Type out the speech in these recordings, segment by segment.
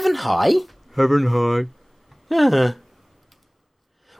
Heaven high? Heaven high. Huh.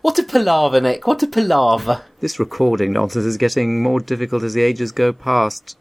What a palaver, Nick. What a palaver. This recording nonsense is getting more difficult as the ages go past.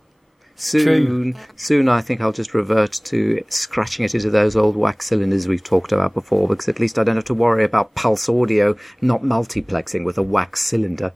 Soon, soon, I think I'll just revert to scratching it into those old wax cylinders we've talked about before, because at least I don't have to worry about pulse audio not multiplexing with a wax cylinder.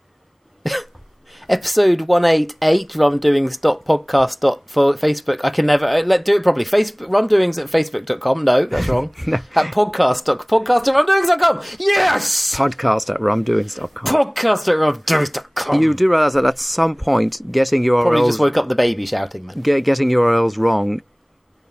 Episode 188, rumdoings.podcast. For Facebook. I can never. uh, Let do it properly. Facebook, rumdoings at facebook.com. No, that's wrong. At podcast. dot- Podcast at rumdoings.com. Yes! Podcast at rumdoings.com. Podcast at rumdoings.com. You do realize that at some point, getting urls Probably just woke up the baby shouting, man. ge- getting URLs wrong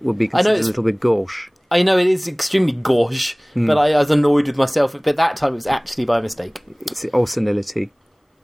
would be I know considered a little bit gauche. I know it is extremely gauche, Hmm. but I, I was annoyed with myself. But that time it was actually by mistake. It's or senility.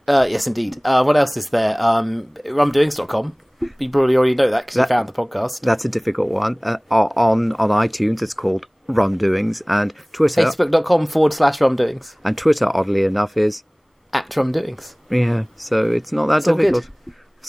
Uh, yes, indeed. Uh, what else is there? Um, rumdoings.com. You probably already know that because you found the podcast. That's a difficult one. Uh, on on iTunes, it's called Rumdoings, and Twitter Facebook.com forward slash rumdoings. and Twitter, oddly enough, is At rumdoings. yeah. So it's not that good. difficult.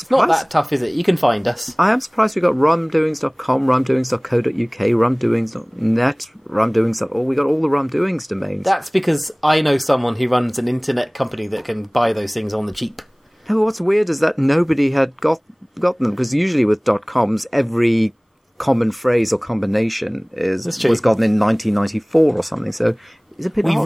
It's not that tough, is it? You can find us. I am surprised we got rumdoings.com, rumdoings.co.uk, rumdoings.net, rumdoings.org. We got all the rumdoings domains. That's because I know someone who runs an internet company that can buy those things on the cheap. No, but what's weird is that nobody had got got them because usually with dot coms, every common phrase or combination is That's true. was gotten in 1994 or something. So it's a bit. We odd.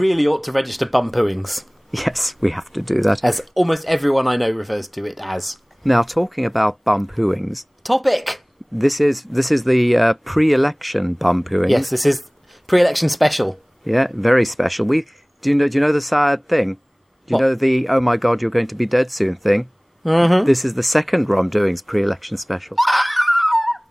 really ought to register bumpooings, yes, we have to do that. as almost everyone I know refers to it as. Now, talking about bum pooings, Topic! this is this is the uh, pre-election bum pooing. Yes, this is pre election special. Yeah, very special. We do you know do you know the sad thing? Do you What? know the oh my god you're going to be dead soon thing? Mm-hmm. This is the second Rum Doings pre-election special.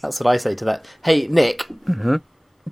That's what I say to that. Hey, Nick,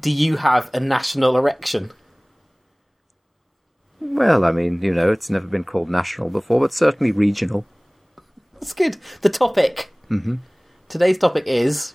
do you have a national erection? Well, I mean, you know, it's never been called national before, but certainly regional. That's good. The topic. Mm-hmm. Today's topic is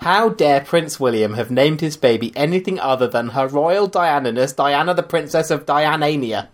How dare Prince William have named his baby anything other than Her Royal Diananess, Diana the Princess of Dianania?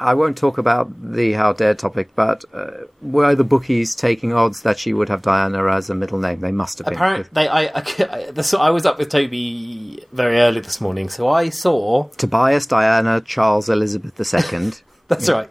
I won't talk about the how dare topic, but uh, were the bookies taking odds that she would have Diana as a middle name? They must have been. Apparently, they, I, I, I was up with Toby very early this morning, so I saw. Tobias, Diana, Charles, Elizabeth II. That's right.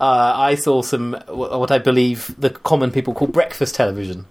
Uh, I saw some what I believe the common people call breakfast television.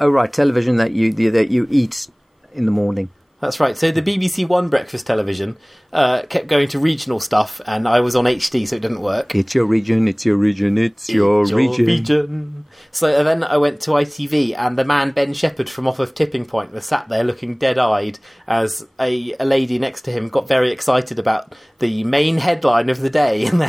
oh, right, television that you that you eat in the morning. That's right. So the BBC One breakfast television uh, kept going to regional stuff, and I was on HD, so it didn't work. It's your region, it's your region, it's your, It's region. So then I went to ITV, and the man Ben Shepherd from off of Tipping Point was sat there looking dead-eyed as a, a lady next to him got very excited about the main headline of the day. And the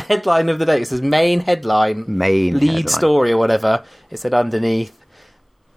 headline of the day it says main headline, Main lead headline. story or whatever. It said underneath,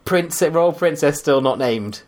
Prince Royal Princess still not named.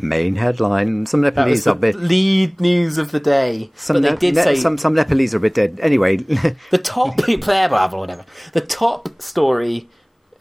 Main headline. Some Nepalese are a bit. lead news of the day. Some, but they Ne- did Ne- say some some Nepalese are a bit dead. Anyway, the top blah, whatever. The top story,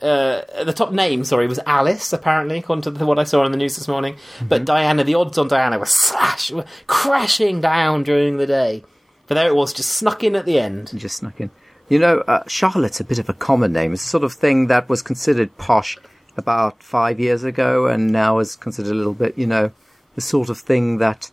uh, the top name, sorry, was Alice. Apparently, according to the, what I saw on the news this morning. But Diana, the odds on Diana were slash, were crashing down during the day. But there it was, just snuck in at the end. just snuck in. You know, uh, Charlotte's a bit of a common name. It's the sort of thing that was considered posh about five years ago, and now is considered a little bit, you know, the sort of thing that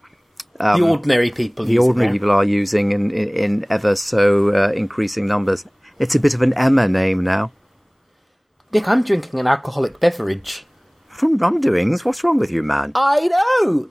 the ordinary people, Um, the ordinary now. people are using in, in, in ever so uh, increasing numbers. It's a bit of an Emma name now. Nick, I'm drinking an alcoholic beverage. From Rum Doings, what's wrong with you, man? I know.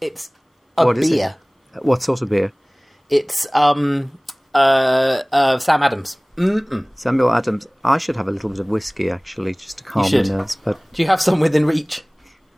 It's a What is it? beer. What sort of beer? It's um uh uh Sam Adams. Samuel Adams. I should have a little bit of whiskey actually, just to calm my nerves. But Do you have some within reach?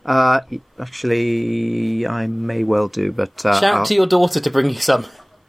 uh, actually, I may well do. But uh, Shout I'll, to your daughter to bring you some.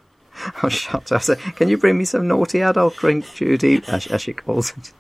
I'll shut up. So, Can you bring me some naughty adult drink, Judy? As, as she calls it.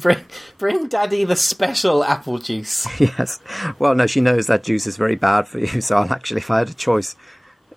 bring, bring Daddy the special apple juice. yes. Well, no, she knows that juice is very bad for you. So I'll actually, if I had a choice,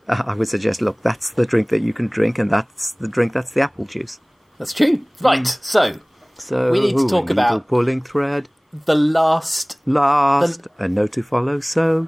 uh, I would suggest, look, that's the drink that you can drink, and that's the drink that's the apple juice. That's true. Right. Mm. So So We need to talk about- pulling thread. the last, Last, a note to follow. So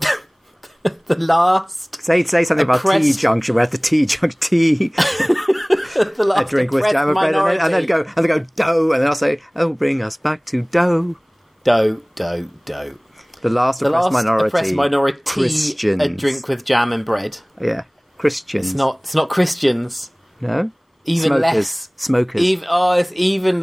the last, say say something about T Oppressed- junction. We're at the T junction. T the last a drink with jam and bread, and then, and then minority. go and then go dough, and then I'll say, "Oh, bring us back to dough." do do do. The last The oppressed last minority. oppressed minority, Christians. a drink with jam and bread. Yeah, Christians. It's not. It's not Christians. no. Even Smokers. less. Smokers. Even, oh, it's even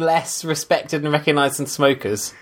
less respected and recognised than smokers.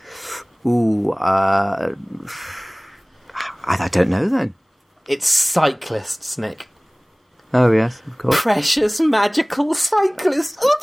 Ooh, uh, I, I don't know then. It's cyclists, Nick. Oh yes, of course. Precious magical cyclists. Oh,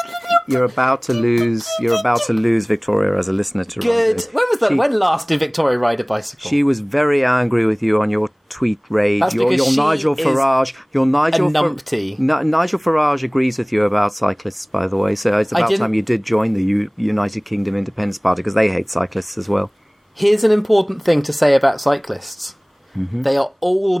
You're about to lose. You're about to lose Victoria as a listener to Good. Rendezvous. When was that? She- when last did Victoria ride a bicycle? She was very angry with you on your tweet raid. That's your because your she Nigel Farage. Your Nigel numpty. Ni- Nigel Farage agrees with you about cyclists, by the way. So it's about time you did join the U- United Kingdom Independence Party because they hate cyclists as well. Here's an important thing to say about cyclists. Mm-hmm. They are all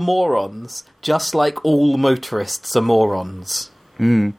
morons, just like all motorists are morons. Hmm.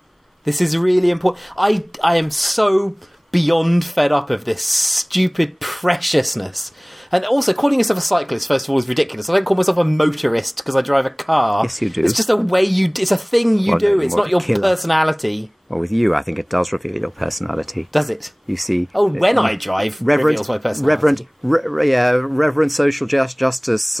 This is really important. I I am so beyond fed up of this stupid preciousness. And also, calling yourself a cyclist, first of all, is ridiculous. I don't call myself a motorist because I drive a car. Yes, you do. It's just a way you. d- It's a thing you Well, do. no, it's not your killer. personality, Well, with you, I think it does reveal your personality. does it? You see. Oh, when uh, I drive, Reverend, reveals my personality. Reverend, re, yeah, Reverend social just, justice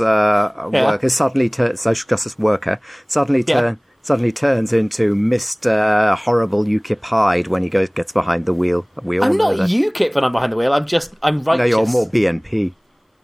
uh, Yeah. worker suddenly tur- social justice worker suddenly Yeah. suddenly turns into Mister Horrible UKIP Hyde when he goes gets behind the wheel. We all I'm not. UKIP when I'm behind the wheel. I'm just I'm righteous. No, you're more BNP.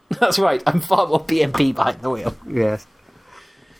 That's right. I'm far more BNP behind the wheel. Yes.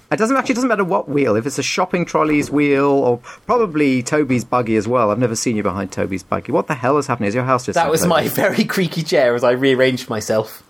It doesn't actually doesn't matter what wheel. If it's a shopping trolley's wheel or probably Toby's buggy as well. I've never seen you behind Toby's buggy. What the hell is happening? Is your house just That was my very creaky chair as I rearranged myself.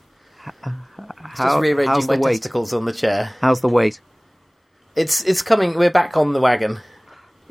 How- just rearranging how's my the weight? testicles on the chair. How's the weight? It's it's coming. We're back on the wagon.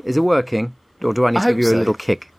Is it working, or do I need I to give you so. a little kick?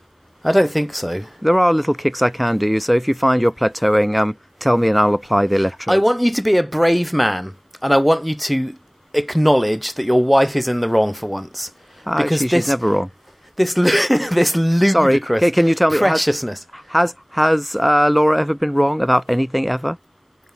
I don't think so. There are little kicks I can do. So if you find you're plateauing, um, tell me and I'll apply the electrodes. I want you to be a brave man, and I want you to acknowledge that your wife is in the wrong for once. Ah, because she- this she's never wrong. this lu- this Sorry, ludicrous can- can you tell me- has- preciousness Has has uh, Laura ever been wrong about anything ever?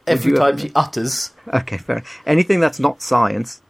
every time ever- she utters. Okay, fair. Anything that's not science.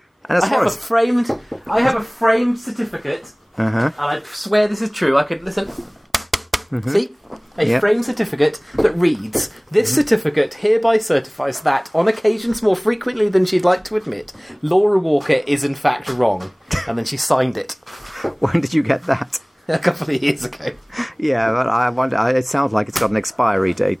And as I far have a framed. I have a framed certificate, uh-huh. and I swear this is true. I could listen. Mm-hmm. See, a Yep. framed certificate that reads: "This mm-hmm. certificate hereby certifies that, on occasions more frequently than she'd like to admit, Laura Walker is in fact wrong." And then she signed it when did you get that? a couple of years ago. Yeah, but I wonder. It sounds like it's got an expiry date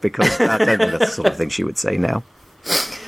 because I don't think that's the sort of thing she would say now.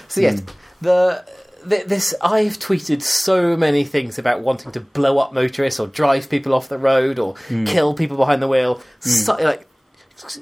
So yes, hmm. the, the this I've tweeted so many things about wanting to blow up motorists or drive people off the road or hmm. kill people behind the wheel, hmm. so, like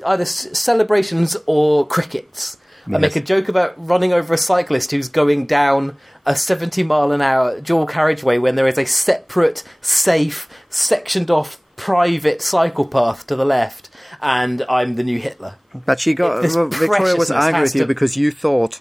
either celebrations or crickets. I make a joke about running over a cyclist who's going down a 70 mile an hour dual carriageway when there is a separate, safe, sectioned off private cycle path to the left, and I'm the new Hitler. But she got well, Victoria was angry with you to- because you thought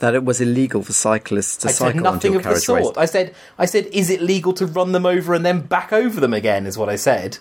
that it was illegal for cyclists to I cycle said nothing on of the sort. I said, I said, is it legal to run them over and then back over them again? Is what I said.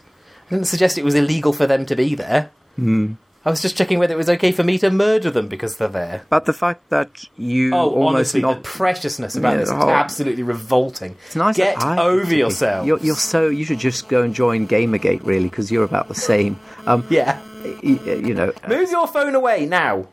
I didn't suggest it was illegal for them to be there. Hmm. I was just checking whether it was okay for me to murder them because they're there. But the fact that you Oh, almost honestly, not the preciousness about Yeah, this is oh. absolutely revolting. It's nice. Get I over yourself. You're, you're so. You should just go and join Gamergate, really, because you're about the same. Um, Yeah. y- y- you know, uh, Move your phone away now.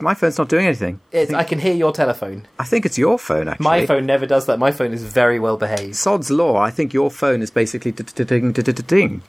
My phone's not doing anything. I think, I can hear your telephone. I think it's your phone, actually. My phone never does that. My phone is very well behaved. Sod's law. I think your phone is basically ding ding ding.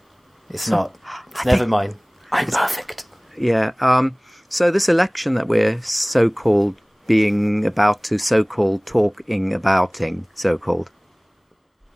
It's not. It's never mine. I'm perfect. Yeah. Um, so this election that we're so-called being about to so-called talking abouting, so-called,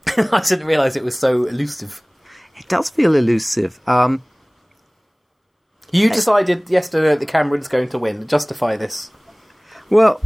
I didn't realise it was so elusive. it does feel elusive. Um, You decided yesterday that Cameron's going to win. Justify this. Well,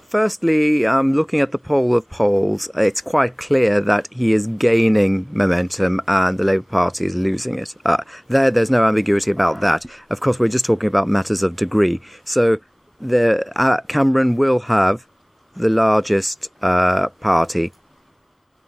firstly, um, looking at the poll of polls, it's quite clear that he is gaining momentum and the Labour Party is losing it. Uh, there, there's no ambiguity about that. Of course, we're just talking about matters of degree. So, the uh, Cameron will have the largest uh, party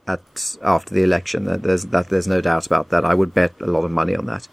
at after the election. There's that. There's no doubt about that. I would bet a lot of money on that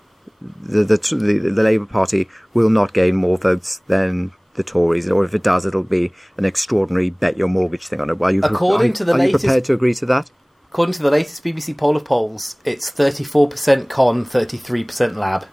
the, the the the Labour Party will not gain more votes than the Tories, or if it does, it'll be an extraordinary bet your mortgage thing on it. Are you, According are to the are latest- you prepared to agree to that? According to the latest BBC poll of polls, it's 34% con, 33% lab.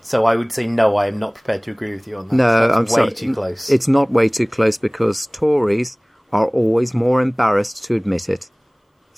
So I would say no. I am not prepared to agree with you on that. No, I'm way sorry. too close. It's not way too close because Tories are always more embarrassed to admit it.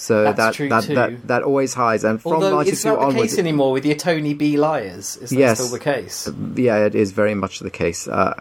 So That's that true that, too. that that always hides. And from Although ninety it's two not the onwards, case anymore with your Tony B liars. Is that Yes. still the case? yeah, it is very much the case. Uh,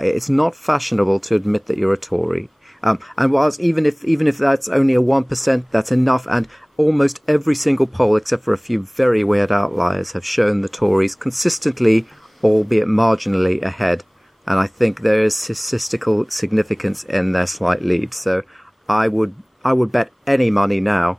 it's not fashionable to admit that you're a Tory. Um, and whilst even if even if that's only a one percent, that's enough. And almost every single poll, except for a few very weird outliers, have shown the Tories consistently, albeit marginally, ahead. And I think there is statistical significance in their slight lead. So I would I would bet any money now,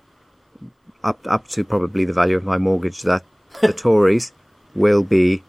up up to probably the value of my mortgage, that the Tories will be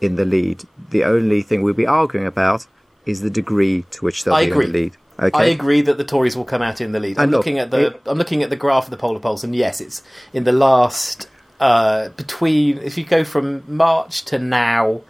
in the lead. The only thing we'll be arguing about is the degree to which they'll I be agree. in the lead. Okay. I agree that the Tories will come out in the lead. I'm And look, looking at the it- I'm looking at the graph of the polar polls, and yes, it's in the last uh, between if you go from March to now,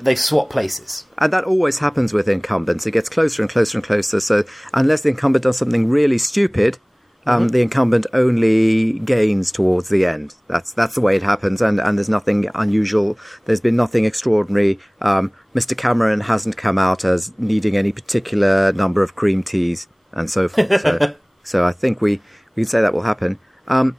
they swap places. And that always happens with incumbents. It gets closer and closer and closer. So unless the incumbent does something really stupid, um, Mm-hmm. the incumbent only gains towards the end. That's that's the way it happens. And and there's nothing unusual. There's been nothing extraordinary. Um, Mr. Cameron hasn't come out as needing any particular number of cream teas and so forth. So, so I think we we can say that will happen. Um,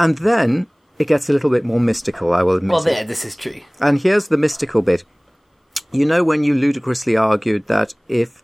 and then it gets a little bit more mystical. I will admit. Well, it. there, this is true. And here's the mystical bit. You know, when you ludicrously argued that if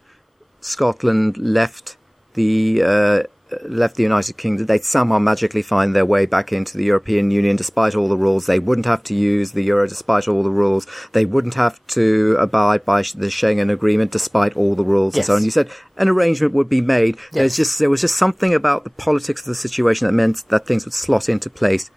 Scotland left the uh, left the United Kingdom, they'd somehow magically find their way back into the European Union despite all the rules. They wouldn't have to use the euro despite all the rules. They wouldn't have to abide by the Schengen Agreement despite all the rules and so on. You said an arrangement would be made. There's just there was just something about the politics of the situation that meant that things would slot into place.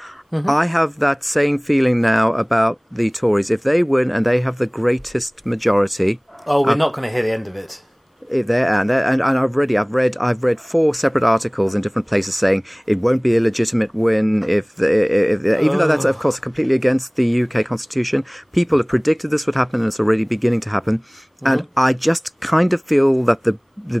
Mm-hmm. I have that same feeling now about the Tories. If they win and they have the greatest majority, Oh, we're uh, not going to hear the end of it. Eh, if they're and, and and I've already I've read I've read four separate articles in different places saying it won't be a legitimate win if, the, eh, eh, if even though that's oh. of course completely against the UK constitution. People have predicted this would happen and it's already beginning to happen. Mm-hmm. And I just kind of feel that the the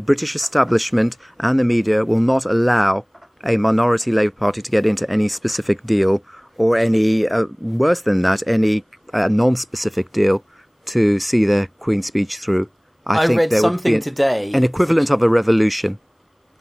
British establishment and the media will not allow a minority Labour Party to get into any specific deal or any uh, worse than that any uh, non-specific deal to see the Queen's speech through. I think read there would something be an, today. an equivalent of a revolution.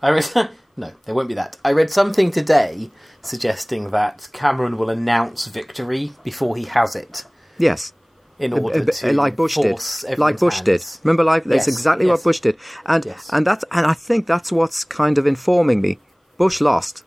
I read no, there won't be that. I read something today suggesting that Cameron will announce victory before he has it Yes, in order a bit- to like Bush did, like Bush did. Remember, like that's Yes, exactly yes. what Bush did, and Yes. and that's and I think that's what's kind of informing me. Bush lost,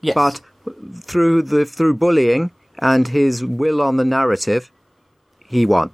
Yes. but through the through bullying and his will on the narrative, he won.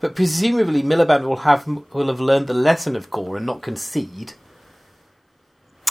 But presumably Miliband will have will have learned the lesson of Gore and not concede.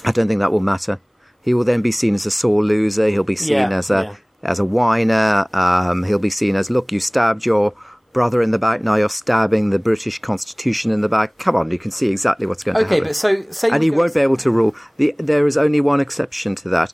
I don't think that will matter. He will then be seen as a sore loser. He'll be seen Yeah, as a yeah. as a whiner. Um, he'll be seen as look, you stabbed your brother in the back. Now you're stabbing the British Constitution in the back. Come on, you can see exactly what's going to happen. Okay, but so say and he won't be able to rule. The, there is only one exception to that.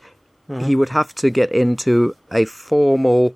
Mm-hmm. He would have to get into a formal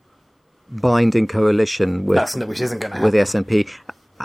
binding coalition with That's which isn't going to with the SNP.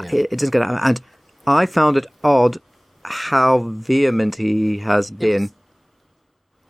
It, it isn't going to happen. And I found it odd how vehement he has been.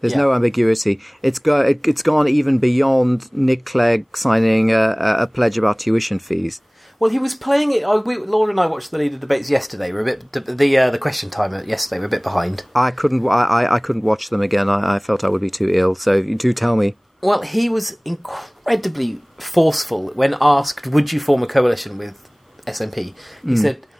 There's Yeah. no ambiguity. It's go, it, it's gone even beyond Nick Clegg signing a, a pledge about tuition fees. Well, he was playing it. We, Laura and I watched the leader debates yesterday. We're a bit the uh, the question time yesterday. We're a bit behind. I couldn't. I, I, I couldn't watch them again. I, I felt I would be too ill. So you do tell me. Well, he was incredibly forceful when asked, "Would you form a coalition with SNP?" He said,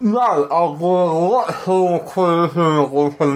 "No, I'll go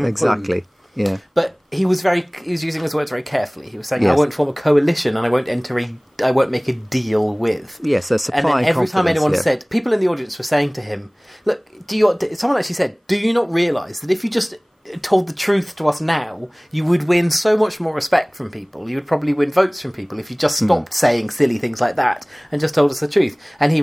Exactly. Yeah. But he was very he was using his words very carefully. He was saying, "I won't form a coalition, and I won't enter a I won't make a deal with." Yes. A And then every time anyone yeah. said, people in the audience were saying to him, "Look, do you?" Someone actually said, "Do you not realise that if you just told the truth to us now, you would win so much more respect from people. You would probably win votes from people if you just Hmm. stopped saying silly things like that and just told us the truth." And he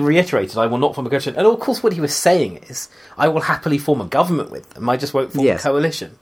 reiterated, "I will not form a coalition." And of course, what he was saying is, "I will happily form a government with them. I just won't form Yes. a coalition."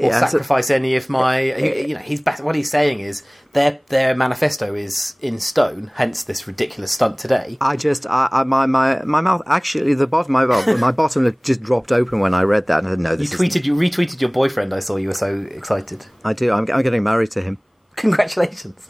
Or Yeah, so- sacrifice any of my, he- you know, he's what he's saying is their their manifesto is in stone. Hence this ridiculous stunt today. I just, I, I, my, my, my mouth actually, the bottom, my, my bottom lip just dropped open when I read that. And I said, no, You this is. tweeted, you retweeted your boyfriend. I saw you were so excited. I do. I'm, I'm getting married to him. Congratulations.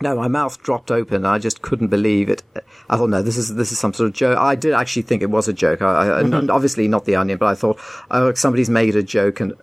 No, my mouth dropped open. I just couldn't believe it. I thought, no, this is this is some sort of joke. I did actually think it was a joke. I, I, mm-hmm. Obviously, not the Onion, but I thought, oh, somebody's made a joke, and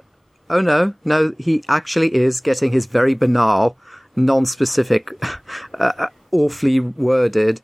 oh no, no, he actually is getting his very banal, non-specific, uh, awfully worded,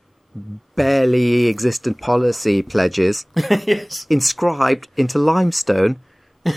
barely existent policy pledges yes. inscribed into limestone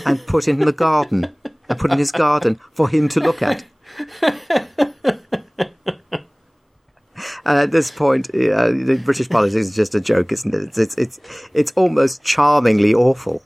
and put in the garden and put in his garden for him to look at. And at this point, uh, British politics is just a joke, isn't it? It's it's it's, it's almost charmingly awful.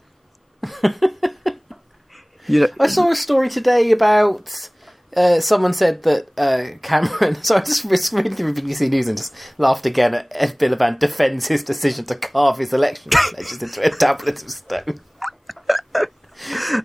You know, I saw a story today about. Uh, someone said that uh, Cameron. So I just read through BBC News and just laughed again at Ed Miliband defends his decision to carve his election pledges into a tablet of stone.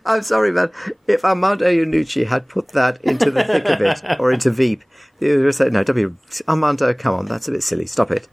I'm sorry, man. If Armando Iannucci had put that into the thick of it, or into Veep, they would have said, no, don't be... Armando, come on, that's a bit silly. Stop it.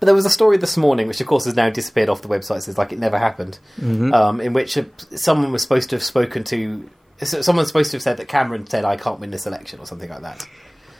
But there was a story this morning, which of course has now disappeared off the website, so it's like it never happened, mm-hmm. um, in which someone was supposed to have spoken to... Someone's supposed to have said that Cameron said, I can't win this election, or something like that.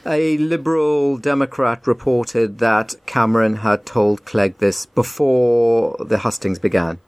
A Liberal Democrat reported that Cameron had told Clegg this before the hustings began.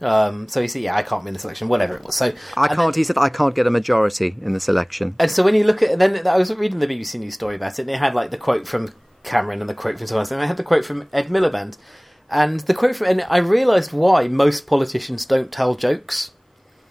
Um, so he said, "Yeah, I can't win this election, whatever it was." So I can't. Then, he said, "I can't get a majority in this election." And so when you look at then, I was reading the BBC News story about it, and it had like the quote from Cameron and the quote from someone else, and I had the quote from Ed Miliband, and the quote from, and I realised why most politicians don't tell jokes.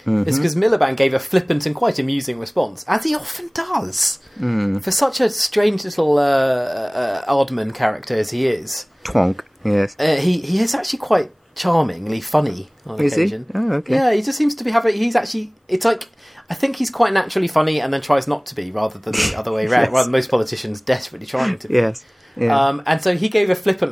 Mm-hmm. It's because Miliband gave a flippant and quite amusing response, as he often does, mm. for such a strange little uh, uh, Aardman character as he is. Twonk, yes. Uh, he he is actually quite charmingly funny on Is occasion. He? Oh, okay. Yeah, he just seems to be having. He's actually. It's like I think he's quite naturally funny, and then tries not to be, rather than the other way around. yes. Rather than most politicians desperately trying to. Be. Yes. Yeah. Um, and so he gave a flippant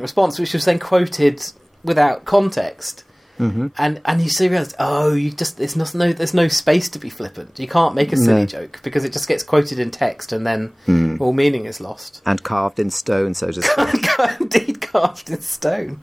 response, which was then quoted without context. Mm-hmm. And and you see, realize, oh, you just there's no, no there's no space to be flippant. You can't make a silly no. joke because it just gets quoted in text, and then mm. all meaning is lost. And carved in stone, so to speak. Indeed, carved in stone.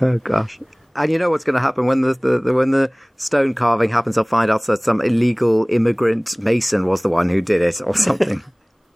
Oh gosh and you know what's going to happen when the, the, the, when the stone carving happens. They'll find out that some illegal immigrant mason was the one who did it, or something.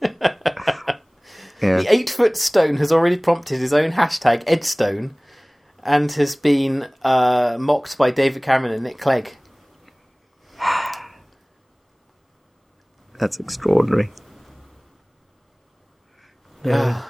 yeah. The eight foot stone has already prompted his own hashtag Edstone, and has been uh, mocked by David Cameron and Nick Clegg. That's extraordinary. Yeah.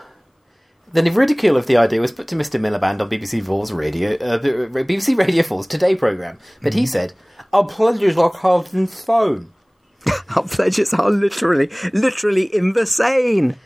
The ridicule of the idea was put to Mr. Miliband on BBC Four's radio, uh, BBC Radio 4's Today programme, but mm-hmm. he said, Our pledges are carved in stone. Our pledges are literally, literally in the sane.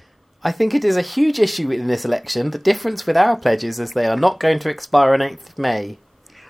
I think it is a huge issue in this election. The difference with our pledges is they are not going to expire on 8th of May.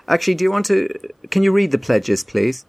Actually, do you want to. Can you read the pledges, please?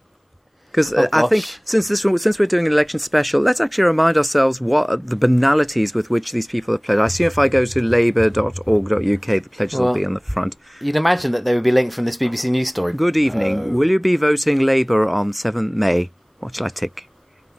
Because uh, oh, I think since this since we're doing an election special, let's actually remind ourselves what the banalities with which these people have pledged. I assume if I go to labour.org.uk, the pledges well, will be on the front. You'd imagine that they would be linked from this BBC News story. Good evening. Uh, will you be voting Labour on 7th May? What shall I tick?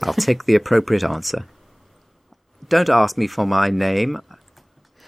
I'll tick the appropriate answer. Don't ask me for my name.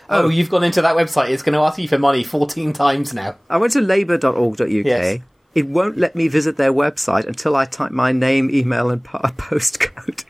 Oh, oh, you've gone into that website. It's going to ask you for money 14 times now. I went to labour.org.uk. Yes it won't let me visit their website until I type my name, email, and postcode.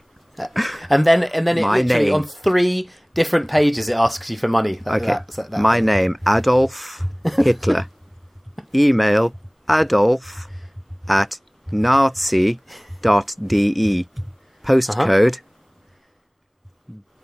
and then, and then it my literally name. on three different pages it asks you for money. That, okay, that, that, my name Adolf Hitler. email Adolf at nazi.de. Postcode uh-huh.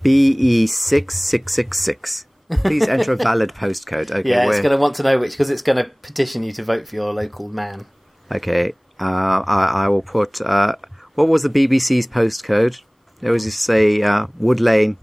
BE six six six six. Please enter a valid postcode. Okay, yeah, it's going to want to know which because it's going to petition you to vote for your local man. Okay, uh, I, I, will put. Uh, what was the BBC's postcode? It was just say uh, Wood Lane.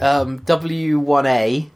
Um, W one A.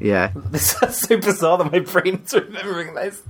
Yeah, this is so bizarre that my brain's remembering this.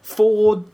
Four.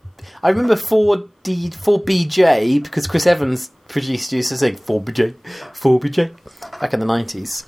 I remember four D four BJ because Chris Evans produced used to sing four BJ, four BJ back in the nineties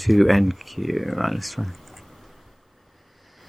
Two NQ. Right, let's try.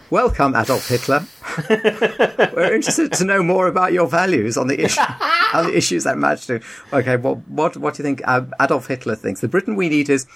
Welcome, Adolf Hitler. We're interested to know more about your values on the issue, on the issues that match to. Okay, well, what what do you think um, Adolf Hitler thinks? The Britain we need is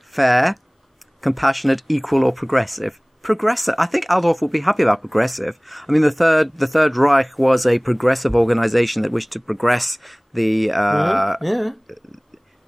fair, compassionate, equal, or progressive. Progressive. I think Adolf will be happy about progressive. I mean, the third the Third Reich was a progressive organization that wished to progress the uh, mm-hmm. yeah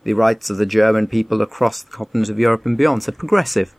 the rights of the German people across the continent of Europe and beyond. So progressive.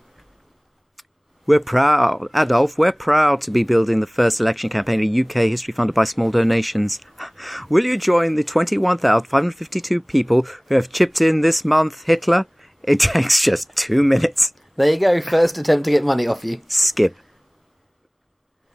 We're proud, Adolf, we're proud to be building the first election campaign in UK history funded by small donations. Will you join the 21,552 people who have chipped in this month, Hitler? It takes just two minutes. There you go. First attempt to get money off you. Skip.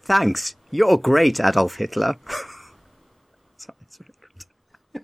Thanks. You're great, Adolf Hitler. Sorry, it's really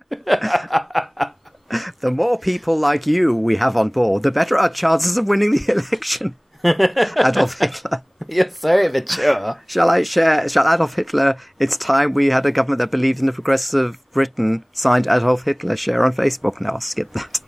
good. the more people like you we have on board, the better our chances of winning the election. Adolf Hitler. You're so immature. Shall I share? Shall Adolf Hitler? It's time we had a government that believed in the progressive Britain. Signed Adolf Hitler. Share on Facebook. Now I'll skip that.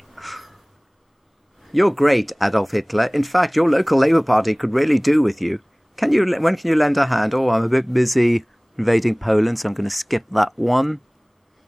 You're great, Adolf Hitler. In fact, your local Labour Party could really do with you. Can you? When can you lend a hand? Oh, I'm a bit busy invading Poland, so I'm going to skip that one.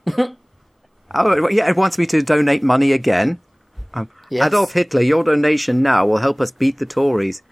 oh, yeah, it wants me to donate money again. Um, Yes. Adolf Hitler, your donation now will help us beat the Tories.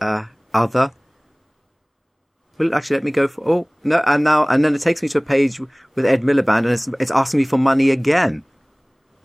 Uh, other. Well, actually, let me go for. Oh no, and now and then it takes me to a page with Ed Miliband, and it's, it's asking me for money again.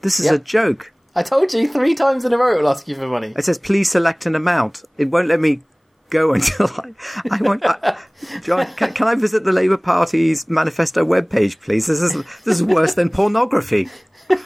This is a joke. I told you three times in a row it'll ask you for money. It says please select an amount. It won't let me go until I. I won't. I, John, can, can I visit the Labour Party's manifesto webpage, please? This is this is worse than pornography. And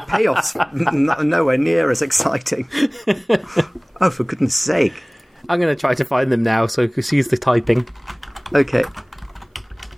the payoffs n- nowhere near as exciting. Oh, for goodness sake! I'm going to try to find them now so use the typing. Okay.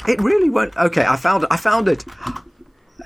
It really won't. Okay, I found it. I found it.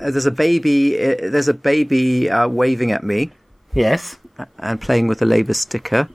Uh, there's a baby. Uh, there's a baby uh, waving at me Yes. and playing with a Labour sticker.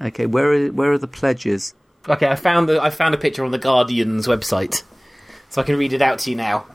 Okay, where are where are the pledges? Okay, I found the I found a picture on the Guardian's website, so I can read it out to you now.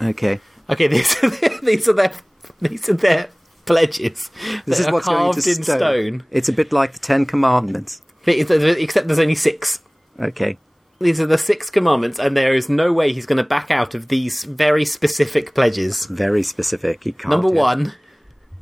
Okay, Okay, these are their, these are their these are their pledges. this that is are what's going carved to in stone. stone. It's a bit like the Ten Commandments. Except there's only six. Okay, These are the six commandments, and there is no way he's going to back out of these very specific pledges. very specific. He can't. Number it. one,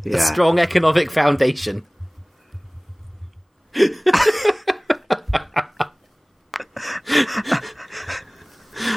yeah. the strong economic foundation.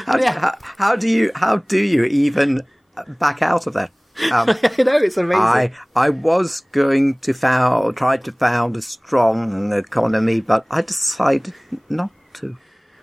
How, do- Yeah. how, how do you how do you even back out of that? Um, I know it's amazing. I I was going to found try to found a strong economy, but I decided not.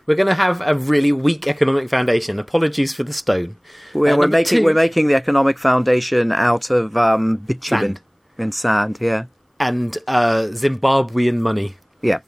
We're going to have a really weak economic foundation. Apologies for the stone. We're, Uh, we're making we're making the economic foundation out of um, bitumen Sand. and sand. Yeah, and uh, Zimbabwean money. yeah.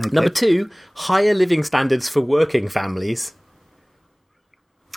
Okay. Number two, higher living standards for working families.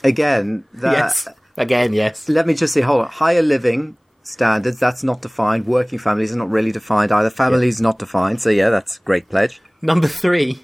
Again, that, yes, again, yes. Let me just say, hold on. Higher living standards. That's not defined. Working families are not really defined either. Families not defined. So yeah, that's a great pledge. Number three,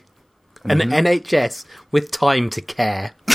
an Mm-hmm. NHS with time to care.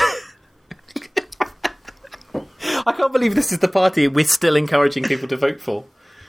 I can't believe this is the party we're still encouraging people to vote for.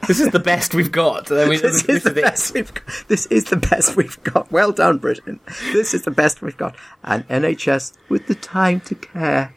This is the best we've got. I mean, This is the it. best we've got. This is the best we've got. Well done, Britain. This is the best we've got. An NHS with the time to care.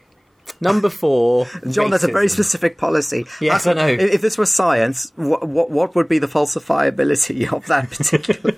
Number four, John, that's a very specific policy. Yes, Uh, I know. If, if this was science, what, what what would be the falsifiability of that particular?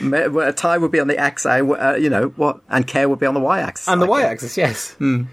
A tie would be on the x, uh, you know what, and care would be on the y-axis. And the y-axis, yes. Hmm.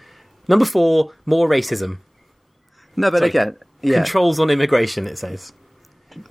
Number four, more racism. No, but Sorry. again, yeah. Controls on immigration. It says.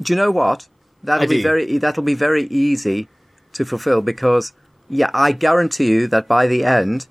Do you know what? That'll I be do. very that'll be very easy to fulfill because yeah, I guarantee you that by the end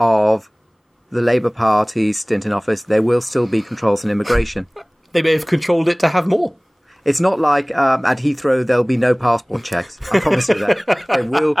of the Labour Party stint in office, there will still be controls on immigration. They may have controlled it to have more. It's not like um, at Heathrow there'll be no passport checks. I promise you that there will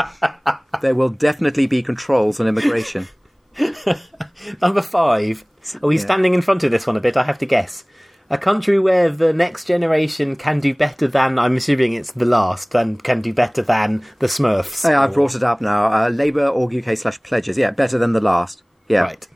there will definitely be controls on immigration. Number five. Are we Yeah. standing in front of this one a bit? I have to guess. A country where the next generation can do better than, I'm assuming it's the last, and can do better than the Smurfs. Hey, I've brought it up now. Uh, Labour org UK slash pledges. Yeah, better than the last. Yeah. Right.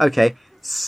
Okay.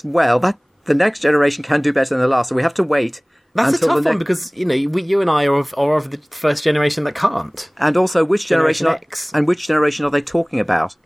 Well, that the next generation can do better than the last, so we have to wait. That's a tough one because, you know, we, you and I are of, are of the first generation that can't. And also, which generation, Generation are, X. and which generation are they talking about?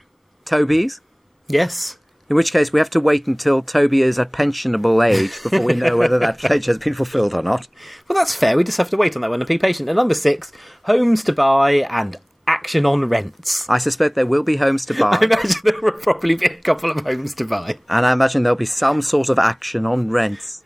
Toby's? Yes. In which case, we have to wait until Toby is at pensionable age before we know whether that pledge has been fulfilled or not. Well, that's fair. We just have to wait on that one and be patient. And number six, homes to buy and action on rents. I suspect there will be homes to buy. I imagine there will probably be a couple of homes to buy. and I imagine there'll be some sort of action on rents.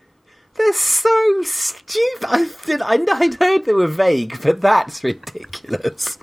They're so stupid. I did. I, I'd heard they were vague, but that's ridiculous.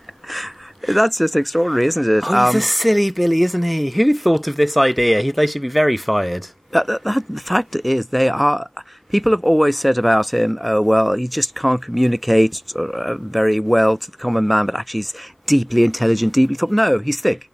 That's just extraordinary, isn't it? Oh, he's a silly Billy, isn't he? Who thought of this idea? He, they should be very fired. that, that, that- the fact is, they are. People have always said about him, oh, well, he just can't communicate uh, very well to the common man, but actually he's deeply intelligent, deeply thought. No, he's thick.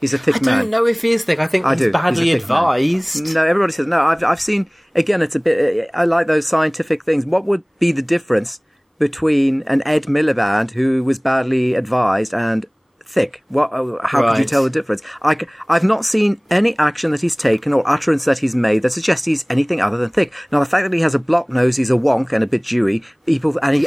He's a thick I man. I don't know if he is thick. I think I he's do. He's badly man. advised. No, everybody says no. I've I've seen again. It's a bit. I like those scientific things. What would be the difference between an Ed Miliband who was badly advised and thick? What? uh, How could you tell the difference? I, have not seen any action that he's taken or utterance that he's made that suggests he's anything other than thick. Now, the fact that he has a block nose, he's a wonk and a bit dewy, people, and he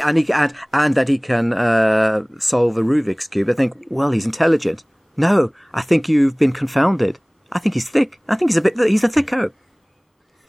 and he and, and that he can uh, solve a Rubik's cube. I think, well, he's intelligent. No, I think you've been confounded. I think he's thick. I think he's a bit. He's a thicko.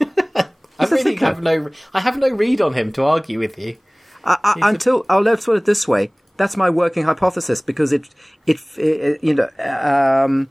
I a really have no. I have no read on him to argue with you. I, I, until I'll let's put it this way. That's my working hypothesis because it, it, it you know, um,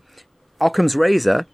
Occam's razor,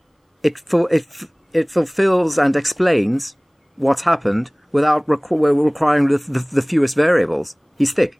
it ful- it it fulfills and explains what's happened without requ- requiring the, the, the fewest variables. He's thick.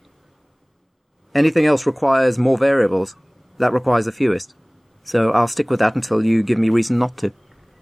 Anything else requires more variables. That requires the fewest. So I'll stick with that until you give me reason not to.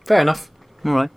Fair enough. All right.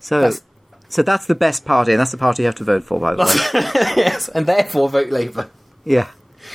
So, That's- so that's the best party, and that's the party you have to vote for, by the way. yes, and therefore vote Labour. yeah.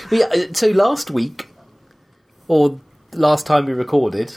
Yeah, uh, so last week, or last time we recorded,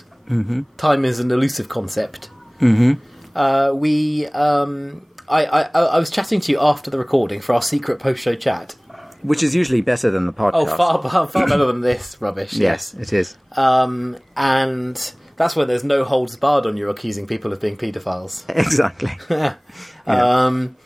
time is an elusive concept. Mm-hmm. Uh, we, um, I, I, I I was chatting to you after the recording for our secret post-show chat. Which is usually better than the podcast. Oh, far, far, far better than this rubbish. Yes, it is. Um, and that's where there's no holds barred on you accusing people of being paedophiles. Exactly. Um,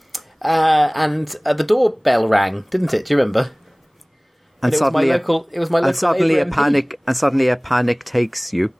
uh, and uh, the doorbell rang, didn't it? Do you remember? And it was my suddenly, a, local. It was my local. and suddenly a panic, and suddenly a panic takes you.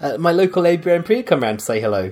Uh, my local Labour MP had come round to say hello.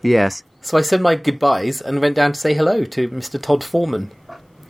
Yes. So I said my goodbyes and went down to say hello to Mr. Todd Foreman.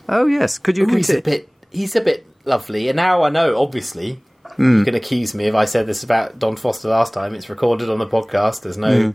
Oh yes. Could you? Ooh, he's a bit. He's a bit lovely, and now I know. Obviously, Hmm. you can accuse me if I said this about Don Foster last time. It's recorded on the podcast. There's no. Hmm.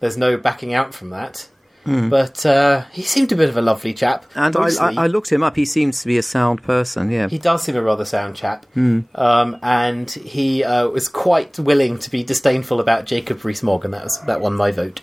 There's no backing out from that. But uh, he seemed a bit of a lovely chap. and I, I, I looked him up. He seems to be a sound person. Yeah. He does seem a rather sound chap, Hmm. um, and he uh, was quite willing to be disdainful about Jacob Rees-Mogg, and that was that won my vote.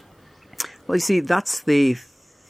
Well, you see, that's the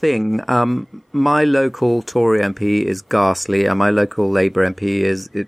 thing. Um, my local Tory MP is ghastly, and my local Labour MP is a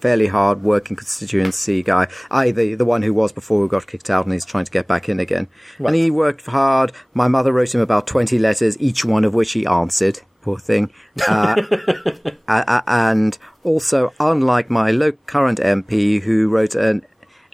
fairly hard working constituency guy. I, the, the one who was before who got kicked out and he's trying to get back in again. And he worked hard. My mother wrote him about 20 letters, each one of which he answered. Poor thing. Uh, a- and also, unlike my lo- current MP who wrote an,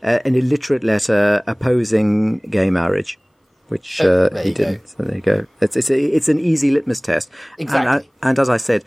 uh, an illiterate letter opposing gay marriage which Oh, uh, he didn't. So there you go. It's it's a, it's an easy litmus test. Exactly. And, I- and as I said,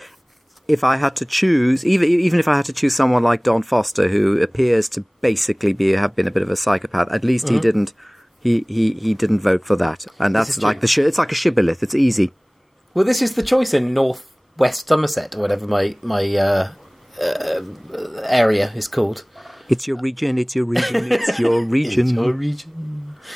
if I had to choose, even even if I had to choose someone like Don Foster, who appears to basically be have been a bit of a psychopath, at least he didn't. He, he, he didn't vote for that, and that's Mm-hmm. like the it's like a shibboleth. It's easy. Well, this is the choice in North West Somerset, or whatever my my uh, uh, area is called. It's your region. It's your region. It's your region. It's your region.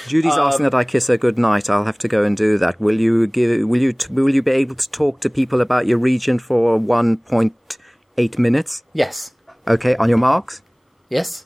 Judy's Um, asking that I kiss her good night. I'll have to go and do that. Will you give? Will you? T- will you be able to talk to people about your region for one point eight minutes? Yes, Okay, on your marks, yes.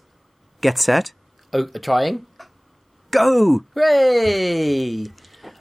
get set, Oh, trying. go! Hooray!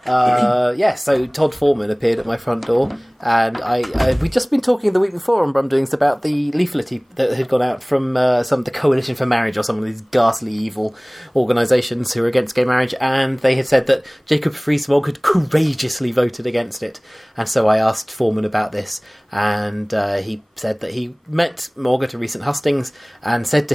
Uh, yeah, so Todd Foreman appeared at my front door, and I, I we'd just been talking the week before on Rumdoings about the leaflet he, that had gone out from uh, some the Coalition for Marriage or some of these ghastly evil organisations who are against gay marriage, and they had said that Jacob Rees-Mogg had courageously voted against it, and so I asked Foreman about this, and uh, he said that he met Mogg at a recent hustings and said to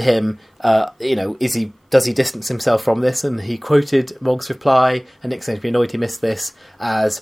him, uh, you know, is he does he distance himself from this? And he quoted Mogg's reply, and Nick seemed to be annoyed he missed this as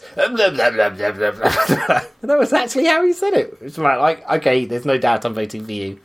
blah. that was actually how he said it. It's right, like okay, there's no doubt I'm voting for you.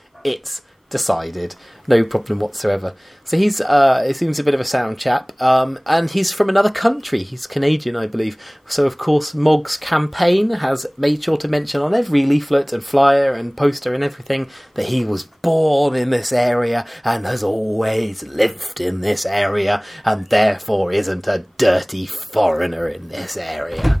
It's decided, no problem whatsoever. So he's uh, he seems a bit of a sound chap, um, and he's from another country. He's Canadian, I believe. So of course, Mogg's campaign has made sure to mention on every leaflet and flyer and poster and everything that he was born in this area and has always lived in this area, and therefore isn't a dirty foreigner in this area.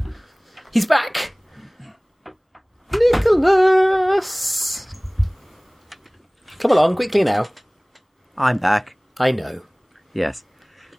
He's back. Come along, quickly now. I'm back. I know. Yes.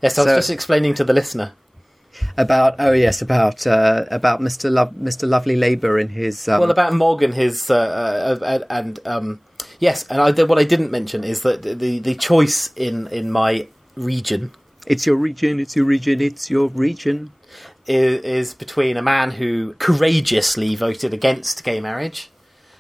Yes, I was So- just explaining to the listener. About oh yes, about uh, about Mr. Mr. Lovely Labour in his um, Well, about Mogg and his, uh, uh, uh, and um, yes, and I, what I didn't mention is that the the choice in in my region it's your region, it's your region, it's your region. is, is between a man who courageously voted against gay marriage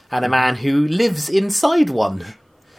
and a man who lives inside one.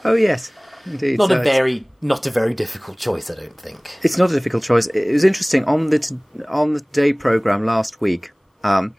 Oh yes, indeed. Not So a it's- very not a very difficult choice, I don't think. It's not a difficult choice. It was interesting on the t- on the day program last week. Um,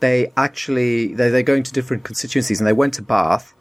they actually they they're going to different constituencies, and they went to Bath,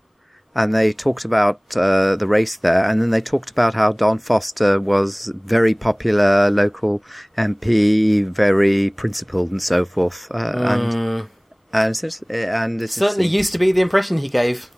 and they talked about uh, the race there, and then they talked about how Don Foster was very popular local MP, very principled, and so forth. Uh, And and it's, and Mm. Certainly used to be the impression he gave.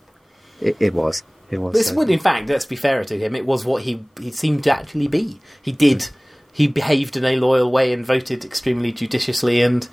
it, it was it was. This uh, would, in fact, let's be fairer to him, it was what he he seemed to actually be. He did. He behaved in a loyal way and voted extremely judiciously and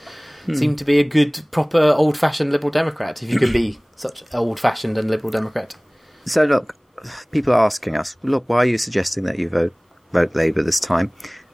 seemed to be a good, proper, old-fashioned Liberal Democrat. If you can be such old-fashioned and Liberal Democrat. So look, people are asking us, look, why are you suggesting that you vote vote Labour this time?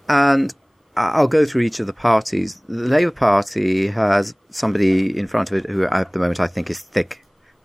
And I'll go through each of the parties. The Labour Party has somebody in front of it who, at the moment, I think is thick.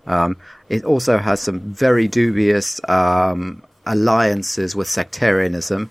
Um, it also has some very dubious um, alliances with sectarianism.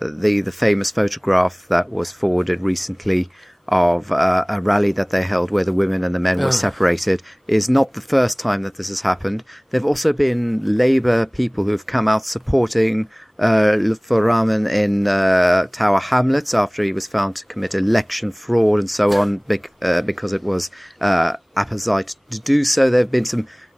Uh, The the famous photograph that was forwarded recently of uh, a rally that they held where the women and the men were separated is not the first time that this has happened. There have also been Labour people who have come out supporting uh, Rahman in uh, Tower Hamlets after he was found to commit election fraud and so on bec- uh, because it was uh, apposite to do so. There have been some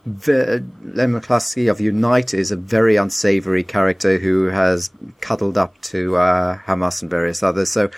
Len McCluskey of Unite is a very unsavory character who has cuddled up to uh, Hamas and various others. So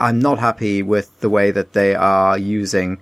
I'm not happy with the way that they are using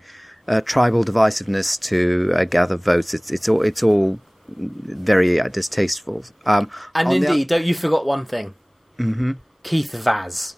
uh, tribal divisiveness to uh, gather votes. It's it's all it's all very uh, distasteful. Um, And on the- indeed, don't you forgot one thing. Mm-hmm. Keith Vaz.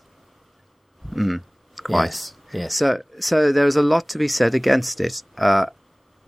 quite. Yes. yes. So, so there is a lot to be said against it, uh,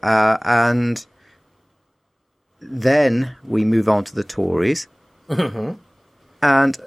uh, and then we move on to the Tories, mm-hmm. and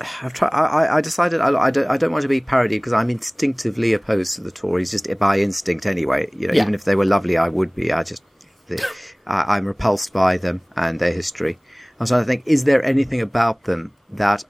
I've tried. I, I- I decided I, I don't. I don't want to be parodied because I'm instinctively opposed to the Tories, just by instinct anyway. You know, Yeah. even if they were lovely, I would be. I just, the, I, I'm repulsed by them and their history. I was trying to think: is there anything about them that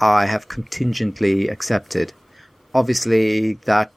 I have contingently accepted? Obviously, that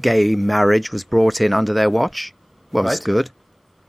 gay marriage was brought in under their watch. Well, Right. good.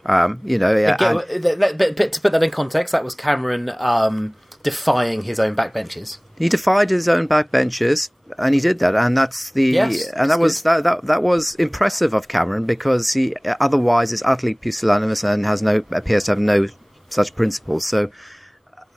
Um, you know, yeah, Again, and but, but to put that in context, that was Cameron um, defying his own backbenches. he defied his own backbenchers, and he did that, and that's the Yes, and that was that, that that was impressive of Cameron because he otherwise is utterly pusillanimous and has no appears to have no such principles. So.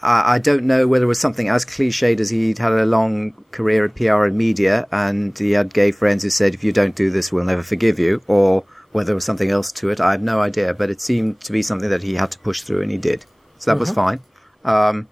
I I don't know whether it was something as cliched as he'd had a long career at PR and media, and he had gay friends who said, "If you don't do this, we'll never forgive you," or whether there was something else to it. I have no idea, but it seemed to be something that he had to push through, and he did. So that was fine. Um,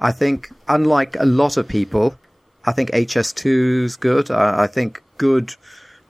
I think, unlike a lot of people, I think HS2 is good. I, I think good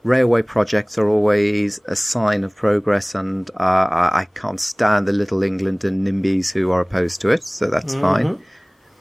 railway projects are always a sign of progress, and uh, I, I can't stand the Little England and NIMBYs who are opposed to it, so that's fine.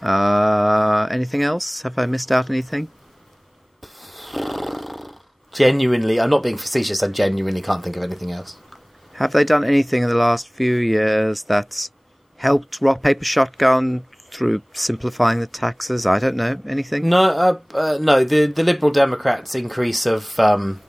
Uh, anything else? Have I missed out anything? Genuinely, I'm not being facetious. I genuinely can't think of anything else. Have they done anything in the last few years that's helped Rock Paper Shotgun through simplifying the taxes? I don't know. Anything? No, uh, uh, no. The the Liberal Democrats' increase of um,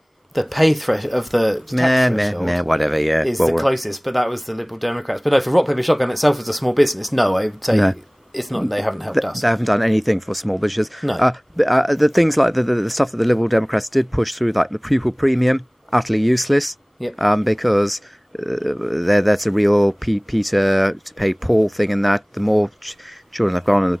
the pay threat of the tax Meh, meh, meh, whatever, yeah. is Well, the closest, but that was the Liberal Democrats. But no, for Rock Paper Shotgun itself as a small business, no, I would say No. It's not. They haven't helped Th- us. They haven't done anything for small businesses. No. Uh, uh, the things like the, the, the stuff that the Liberal Democrats did push through, like the pupil premium, utterly useless. Yep. Um, because uh, that's a real P- Peter to pay Paul thing, and that the more ch- children have gone,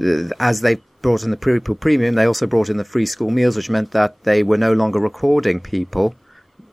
and uh, as they brought in the pupil premium, they also brought in the free school meals, which meant that they were no longer recording people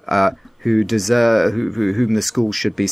uh, who deserve who, who, whom the school should be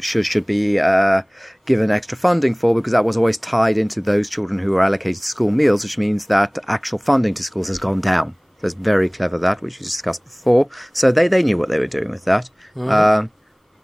should should be uh, given extra funding for because that was always tied into those children who were allocated school meals, which means that actual funding to schools has gone down. Was very clever that, which we discussed before. So they, they knew what they were doing with that. Um,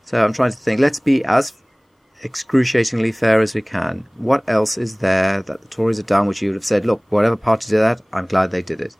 so I'm trying to think. Let's be as excruciatingly fair as we can. What else is there that the Tories have done which you would have said, look, whatever party did that, I'm glad they did it.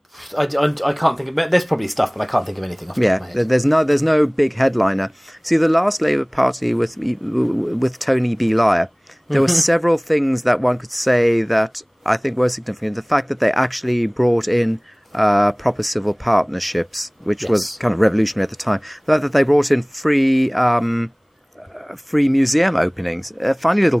I, I, I can't think of. There's probably stuff, but I can't think of anything off the top Yeah, of my head. there's no there's no big headliner. See, the last Labour Party with with Tony B. Liar, there were several things that one could say that I think were significant. The fact that they actually brought in uh, proper civil partnerships, which was kind of revolutionary at the time. The fact that they brought in free. Um, uh, Free museum openings. A funny little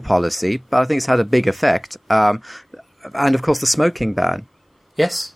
policy, but I think it's had a big effect. Um, and of course, the smoking ban Yes.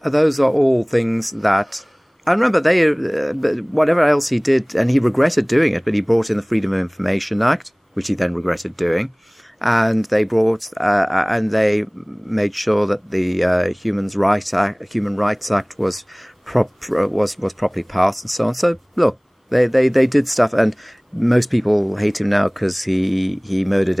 Those are all things that I remember they uh, whatever else he did and he regretted doing it but he brought in the Freedom of Information Act which he then regretted doing and they brought uh, and they made sure that the uh, Human Rights Act Human Rights Act was prop, uh, was was properly passed and so on. So look they they they did stuff and most people hate him now because he he murdered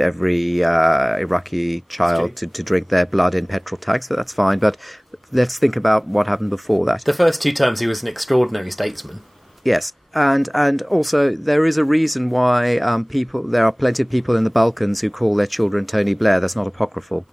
every uh, Iraqi child to, to drink their blood in petrol tanks. but that's fine. But let's think about what happened before that. The first two terms, he was an extraordinary statesman. Yes, and and also there is a reason why um, people there are plenty of people in the Balkans who call their children Tony Blair. That's not apocryphal.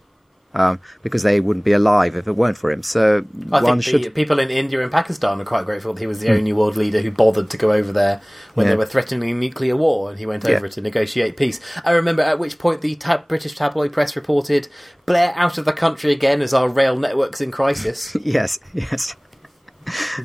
Um, because they wouldn't be alive if it weren't for him. So I one think should people in India and Pakistan are quite grateful that he was the only world leader who bothered to go over there when Yeah. they were threatening nuclear war, and he went Yeah. over to negotiate peace. I remember at which point the tab- British tabloid press reported Blair out of the country again as our rail networks in crisis. yes, yes.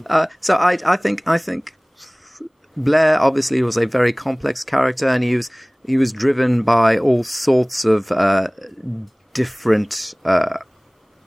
uh, so I, I think, I think Blair obviously was a very complex character, and he was he was driven by all sorts of uh, different uh,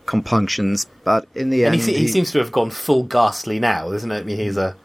compunctions. But in the and end, he, se- he seems to have gone full ghastly now, isn't it? I mean, he's a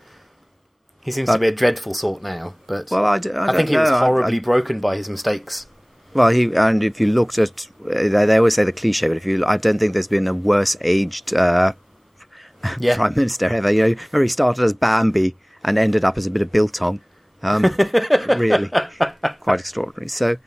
he seems to be a dreadful sort now. But well, I, d- I I, think he was know. I- horribly broken by his mistakes. Well, he and if you looked at, they they always say the cliche, but if you, I don't think there's been a worse aged uh, Yeah, prime minister ever. You know, where he started as Bambi and ended up as a bit of biltong. Um, really, quite extraordinary. So,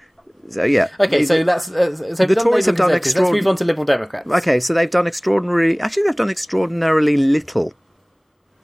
so yeah. Okay, so that's uh, so The Tories have done Conservatives. Let's move on to Liberal Democrats. okay, so they've done extraordinary. Actually, they've done extraordinarily little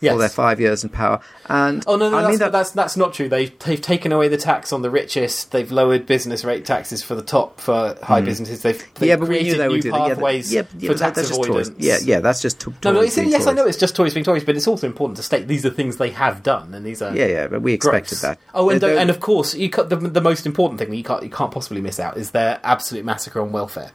yes. for their five years in power. And Oh no, no, I that's, mean that that's that's not true. They've they've taken away the tax on the richest. They've lowered business rate taxes for the top for high mm. businesses. They've, they've yeah, but we created knew they new would do that. Yeah, pathways yeah, yeah, for tax that's just avoidance. Yeah, yeah, that's just to- No, no, Tories it's, being yes, I know it's just Tories being Tories, but it's also important to state these are things they have done, and these are Yeah, yeah, but we expected gross. that. Oh, and and of course, you cut the the most important thing that you can't you can't possibly miss out is their absolute massacre on welfare.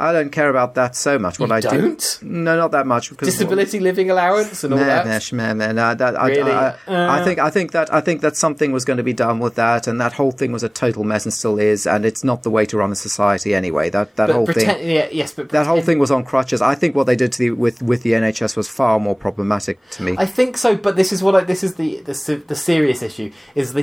I don't care about that so much. What You I don't? do, no, not that much. Because Disability living allowance and all Nah, that. nah, sh- man, man, nah, that- I, Really? I, I Uh. think I think that I think that something was going to be done with that, and that whole thing was a total mess and still is, and it's not the way to run a society anyway. That that but whole pretend, thing. yeah, yes, but That whole thing was on crutches. I think what they did to the, with with the NHS was far more problematic to me. I think so, but this is what I, this is the, the the serious issue is they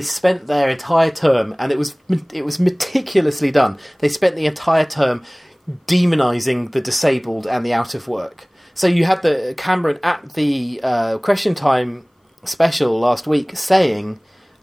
spent their entire term, and it was it was meticulously done. They spent the entire term demonizing the disabled and the out of work. So you had the Cameron at the uh, Question Time special last week saying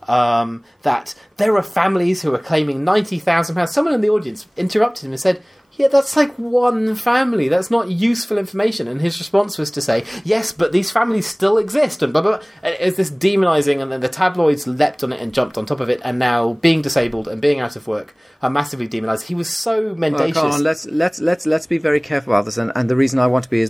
um, that there are families who are claiming ninety thousand pounds. Someone in the audience interrupted him and said. Yeah, that's like one family. That's not useful information. And his response was to say, "Yes, but these families still exist." And blah blah. blah. It's this demonising, and then the tabloids leapt on it and jumped on top of it. And now, being disabled and being out of work are massively demonised. He was so Well, mendacious. come on, let's let's let's let's be very careful about this, and, and the reason I want to be is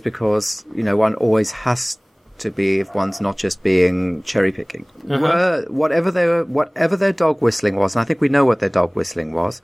because you know one always has to be if one's not just being cherry picking. Were, whatever their whatever their dog whistling was, and I think we know what their dog whistling was.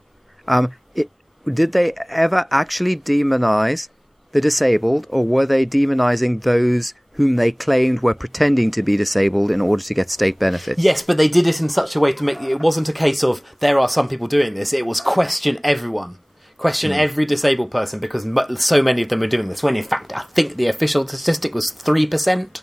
Um, it, did they ever actually demonize the disabled, or were they demonizing those whom they claimed were pretending to be disabled in order to get state benefits? Yes, but they did it in such a way to make it wasn't a case of there are some people doing this. It was question everyone. Question mm. every disabled person because so many of them were doing this. When in fact, I think the official statistic was 3%.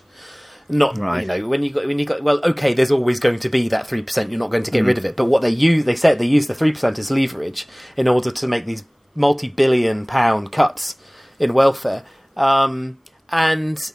Not right. you know when you got when you got well okay. There's always going to be that three percent. You're not going to get mm. rid of it. But what they use, they said they use the three percent as leverage in order to make these multi-billion pound cuts in welfare. Um, and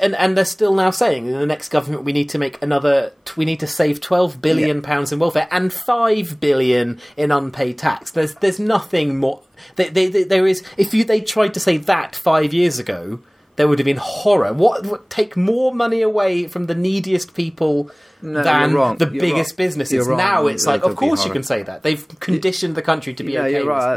and and they're still now saying in the next government we need to make another we need to save 12 billion yeah. pounds in welfare and 5 billion in unpaid tax there's there's nothing more they, they, they, there is if you they tried to say that 5 years ago there would have been horror. What would take more money away from the neediest people No, than the You're biggest wrong. businesses? Now it's like, of course you can say that. They've conditioned the country to be yeah, okay. you're right.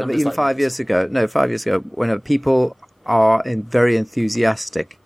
But even like five this. years ago, no, five years ago, when people are in, very enthusiastic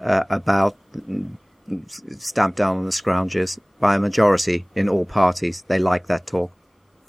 uh, about stamp down on the scroungers by a majority in all parties, they like that talk.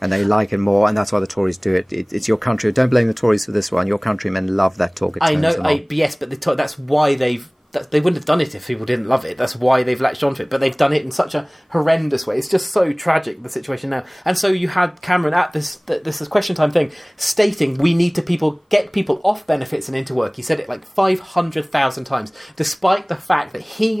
And they like it more, and that's why the Tories do it. it it's your country. Don't blame the Tories for this one. Your countrymen love that talk. It I know, I, yes, but the to- that's why they've. That, they wouldn't have done it if people didn't love it. That's why they've latched onto it. But they've done it in such a horrendous way. It's just so tragic the situation now. And so you had Cameron at this th- this is question time thing stating we need to people get people off benefits and into work. He said it like five hundred thousand times, despite the fact that he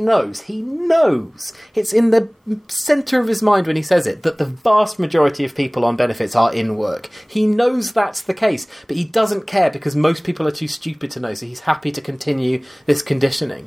knows he knows it's in the center of his mind when he says it that the vast majority of people on benefits are in work. He knows that's the case, but he doesn't care because most people are too stupid to know. So he's happy to continue this conditioning.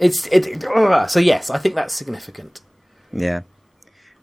It's it. so yes, I think that's significant. Yeah.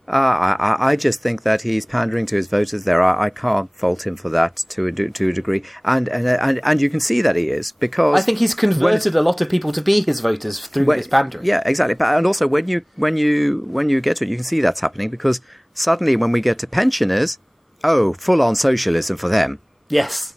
Uh, I, I- just think that he's pandering to his voters there. I, I can't fault him for that to a, de- to a degree. And, and, and, and you can see that he is because I think he's converted a lot of people to be his voters through When- this pandering. Yeah, exactly. But and also when you when you when you get to it, you can see that's happening because suddenly when we get to pensioners, oh, full on socialism for them. Yes.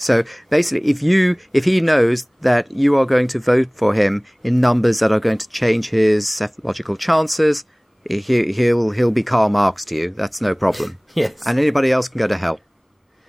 So basically, if you if he knows that you are going to vote for him in numbers that are going to change his psephological chances, he, he'll he'll be Karl Marx to you. That's no problem. Yes. And anybody else can go to hell.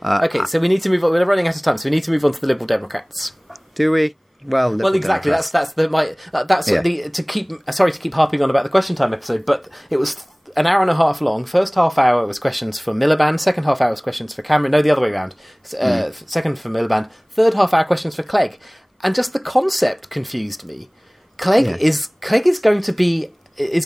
Uh, okay, uh, so we need to move on. We're running out of time, so we need to move on to the Liberal Democrats. Do we? Well, Well, exactly. Democrats. That's that's the my that, that's Yeah. the to keep. Sorry to keep harping on about the question time episode, but it was an hour and a half long. First half hour was questions for Miliband. Second half hour was questions for Cameron. No, the other way around. Uh, Hmm. Second for Miliband. Third half hour questions for Clegg. And just the concept confused me. Clegg Yeah. is Clegg is going to be is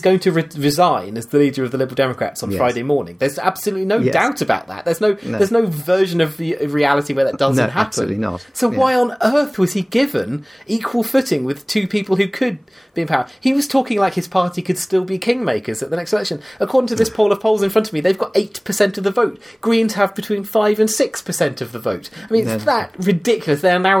going to re- resign as the leader of the Liberal Democrats on Yes. Friday morning. There's absolutely no Yes. doubt about that. There's no, there's no version of the reality where that doesn't No, happen. absolutely not. So Yeah. why on earth was he given equal footing with two people who could be in power? He was talking like his party could still be kingmakers at the next election. According to this poll of polls in front of me, they've got eight percent of the vote. Greens have between five and six percent of the vote. I mean, it's that ridiculous. They're now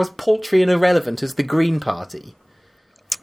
as paltry and irrelevant as the Green Party.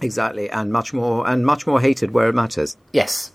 Exactly, and much more and much more hated where it matters. Yes.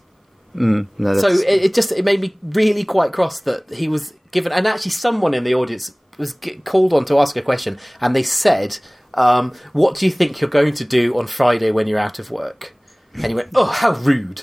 No, So it, it just it made me really quite cross that he was given, and actually someone in the audience was g- called on to ask a question, and they said, um, "What do you think you're going to do on Friday when you're out of work?" And he went, "Oh, how rude!"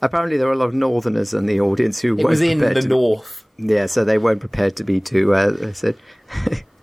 Apparently, there were a lot of Northerners in the audience who It was in the to, north. Yeah, so they weren't prepared to be too. Uh, they said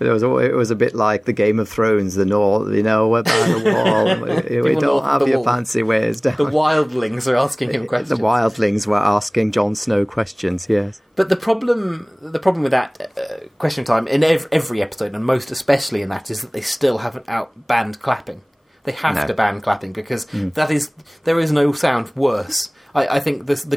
it was it was a bit like the Game of Thrones, the North. You know, we're by the wall. we don't have your wall. fancy ways down. The wildlings are asking him questions. The wildlings were asking Jon Snow questions. Yes. But the problem, the problem with that uh, question time in ev- every episode, and most especially in that, is that they still haven't out banned clapping. They have No. to ban clapping because that is there is no sound worse. I, I think this, the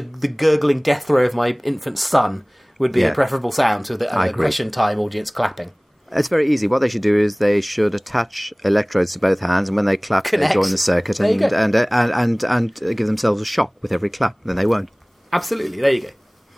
the gurgling death row of my infant son would be Yeah. a preferable sound to the uh, question time audience clapping. It's very easy. What they should do is they should attach electrodes to both hands, and when they clap, Connect. they join the circuit and and, and and and give themselves a shock with every clap. Then they won't. Absolutely, there you go.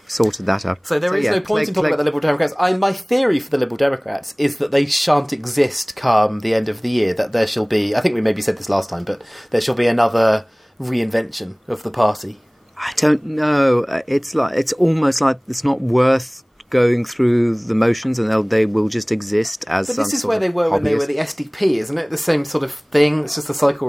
Sorted that out. So there is yeah, no point Clegg- in talking Clegg- about the Liberal Democrats. I, my theory for the Liberal Democrats is that they shan't exist come the end of the year. That there shall be. I think we maybe said this last time, but there shall be another reinvention of the party. I don't know. Uh, It's like it's almost like it's not worth going through the motions, and they'll, they will just exist as. But this is where they were when they were the SDP, isn't it? The same sort of thing. It's just a cycle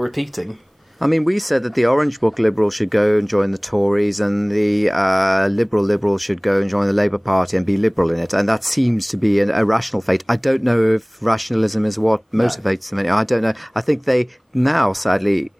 repeating. I mean, we said that the Orange Book Liberals should go and join the Tories, and the uh, Liberal Liberals should go and join the Labour Party and be liberal in it. And that seems to be an, a rational fate. I don't know if rationalism is what motivates them. I don't know. I think they now, sadly,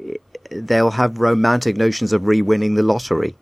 they'll have romantic notions of re-winning the lottery.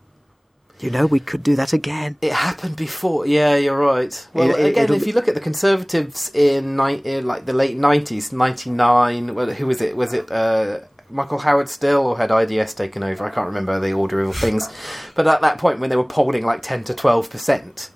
You know, we could do that again. It happened before. Yeah, you're right. Well, It- it- again, if you look at the Conservatives in, ni- in like the late '90s, '99. Well, who was it? Was it uh, Michael Howard still, or had IDS taken over? I can't remember the order of things. But at that point, when they were polling like 10 to 12 percent,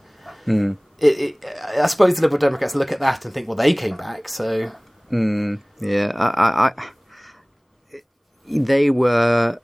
it, it, I suppose the Liberal Democrats look at that and think, well, they came back, so Yeah, I, I, I, they were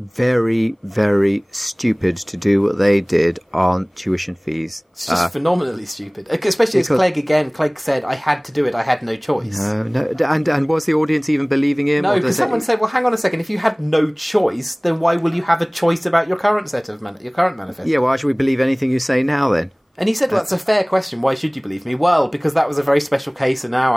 very, very stupid to do what they did on tuition fees. It's just Uh, phenomenally stupid. Especially as Clegg again. Clegg said, "I had to do it. I had no choice." no, no, and and was the audience even believing him? No, because does it- someone said, "Well, hang on a second. If you had no choice, then why will you have a choice about your current set of man- your current manifesto?" Yeah, why should we believe anything you say now then? And he said, well, "That's a fair question. Why should you believe me?" Well, because that was a very special case, and now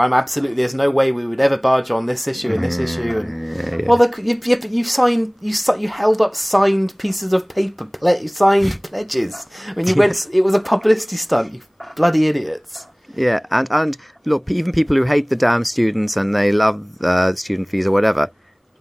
I'm absolutely. There's no way we would ever barge on this issue and this issue. And well, the, you, you, you signed, you you held up signed pieces of paper, ple- signed pledges. I mean, you went. It was a publicity stunt. You bloody idiots. Yeah, and and look, even people who hate the damn students and they love uh, student fees or whatever,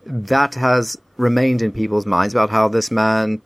that has remained in people's minds about how this man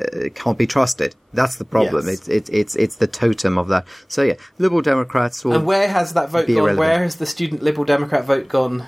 uh, can't be trusted. That's the problem. Yes. It's it's it's it's the totem of that. So yeah, Liberal Democrats will And where has that vote gone? irrelevant. Where has the student Liberal Democrat vote gone?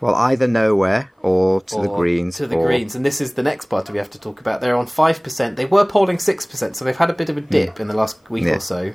well either nowhere or to the Greens To the or- Greens, and this is the next part we have to talk about. They're on five percent. They were polling six percent, so they've had a bit of a dip in the last week Hmm. Yeah. or so.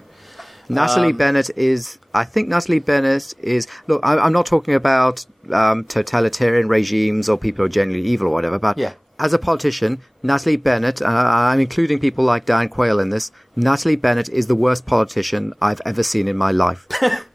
Natalie Um, Bennett is. I think Natalie Bennett is. Look, I, I'm not talking about um, totalitarian regimes or people who are genuinely evil or whatever. But Yeah. As a politician, Natalie Bennett, uh, I'm including people like Dan Quayle in this. Natalie Bennett is the worst politician I've ever seen in my life.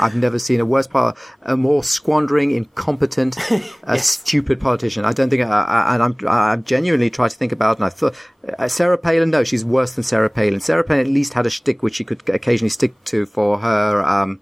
I've never seen a worse, pol- a more squandering, incompetent, uh, stupid politician. I don't think, I, I, and I'm, I've genuinely tried to think about, it and I thought, uh, Sarah Palin, no, she's worse than Sarah Palin. Sarah Palin at least had a shtick which she could occasionally stick to for her, um,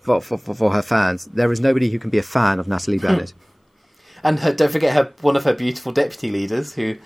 for, for, for, for her fans. There is nobody who can be a fan of Natalie Bennett. And her, don't forget her one of her beautiful deputy leaders who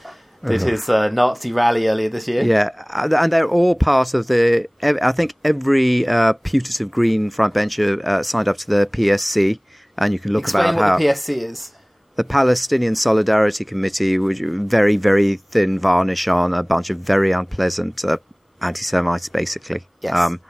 did his uh, Nazi rally earlier this year. Yeah, and they're all part of the. I think every uh, putative Green frontbencher uh, signed up to the PSC, and you can look Explain about what how the PSC is. the Palestinian Solidarity Committee, which very very thin varnish on a bunch of very unpleasant uh, anti-Semites, basically. Yes. Um,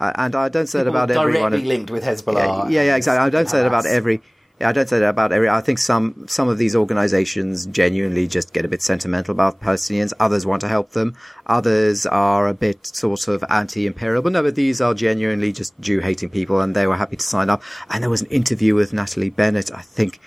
uh, and I don't say that People about every directly linked with Hezbollah. yeah, yeah, exactly. I don't say that about every. I don't say that about every. I think some some of these organisations genuinely just get a bit sentimental about Palestinians. Others want to help them. Others are a bit sort of anti-imperial. But no, but these are genuinely just Jew-hating people, and they were happy to sign up. And there was an interview with Natalie Bennett, I think,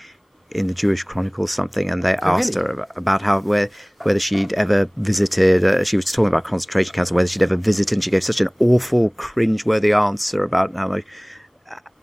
in the Jewish Chronicle or something, and they asked really? her about, about how where, whether she'd ever visited. Uh, she was talking about concentration camps, whether she'd ever visited, and she gave such an awful, cringe-worthy answer about how much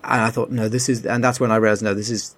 and I thought, no, this is, and that's when I realized, no, this is,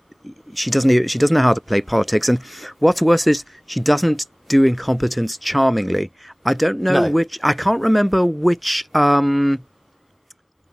she doesn't, she doesn't know how to play politics. And what's worse is she doesn't do incompetence charmingly. I don't know No. which, I can't remember which, um,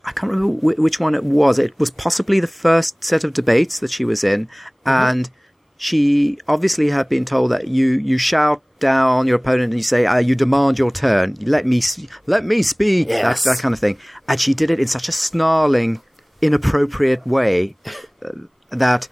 I can't remember whi- which one it was. It was possibly the first set of debates that she was in, and she obviously had been told that you you shout down your opponent and you say uh, you demand your turn. Let me let me speak. Yes. That, that kind of thing. And she did it in such a snarling, inappropriate way uh, that.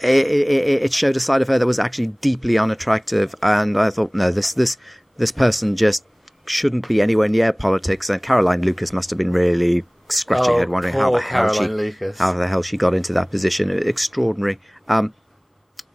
It, it, it showed a side of her that was actually deeply unattractive, and I thought, no, this this this person just shouldn't be anywhere near politics. And Caroline Lucas must have been really scratching Oh, her head, wondering how the hell she Lucas. how the hell she got into that position. Extraordinary. Um,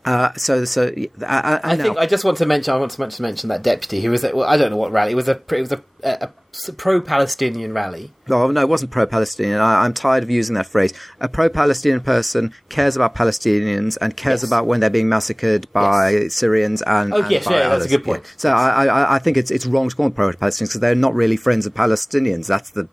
uh, so so uh, I think I just want to mention. I want to mention, mention that deputy who was at. Well, I don't know what rally. It was a. It was a, a, a pro-Palestinian rally. Oh, no, it wasn't pro-Palestinian. I, I'm tired of using that phrase. A pro-Palestinian person cares about Palestinians and cares Yes. about when they're being massacred by Syrians and. Oh, and yes, yeah, that's a good point. So I, I, I think it's it's wrong to call them pro-Palestinians because they're not really friends of Palestinians. That's the.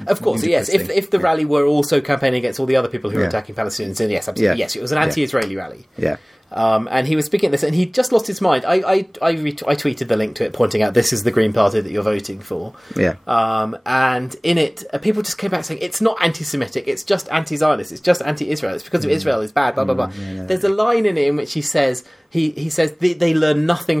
Of course, yes. If if the rally were also campaigning against all the other people who were Yeah. attacking Palestinians, then yes, absolutely, Yeah. yes, it was an anti-Israeli rally. Yeah. Um, and he was speaking at this, and he just lost his mind. I I I, ret- I tweeted the link to it, pointing out this is the Green Party that you're voting for. Yeah. Um, and in it, uh, people just came back saying it's not anti-Semitic, it's just anti-Zionist, it's just anti-Israel, it's because of Israel is bad, blah blah blah. There's a line in it in which he says he he says they, they learn nothing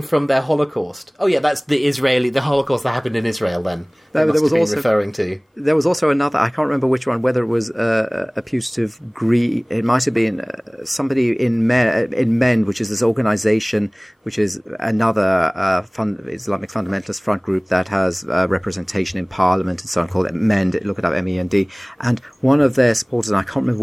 from their Holocaust. Oh yeah, that's the Israeli the Holocaust that happened in Israel. Then There- there was also- referring to. there was also another. I can't remember which one. Whether it was uh, a putative Green. It might have been uh, somebody in Men, in Mend, which is this organization, which is another uh, fund, Islamic fundamentalist front group that has uh, representation in Parliament and so on. Called Mend. Look it up, M E N D. And one of their supporters, and I can't remember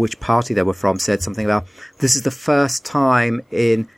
which party they were from, said something about this is the first time in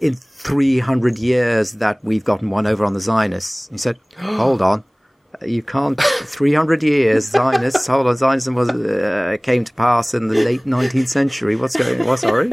in 300 years that we've gotten one over on the Zionists. He said, hold on. You can't. 300 years, Zionists. Hold on, Zionism was uh, came to pass in the late 19th century. What's going? What? Sorry.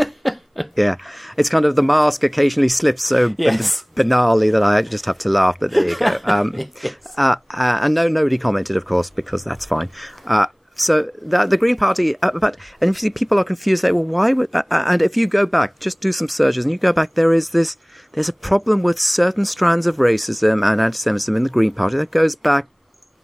yeah, it's kind of the mask occasionally slips so Yes. banally that I just have to laugh. But there you go. Um, Yes. uh, uh, and no, nobody commented, of course, because that's fine. Uh, so the, the Green Party, uh, but and you see people are confused. They well, why would? Uh, uh, and if you go back, just do some searches, and you go back, there is this. There's a problem with certain strands of racism and anti-Semitism in the Green Party that goes back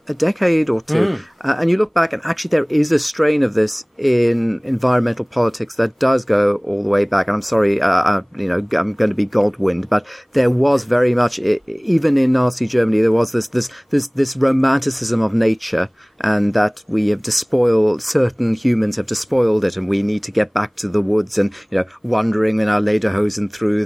a decade or two, uh, and you look back, and actually there is a strain of this in environmental politics that does go all the way back. And I'm sorry, uh, uh, you know, I'm going to be Godwind, but there was very much, even in Nazi Germany, there was this this this this romanticism of nature, and that we have despoiled certain humans have despoiled it, and we need to get back to the woods and you know wandering in our lederhosen through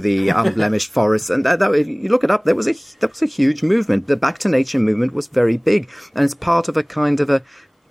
the unblemished forests. And that, that if you look it up, there was a there was a huge movement. The Back to Nature movement was very big, and it's part of a kind of a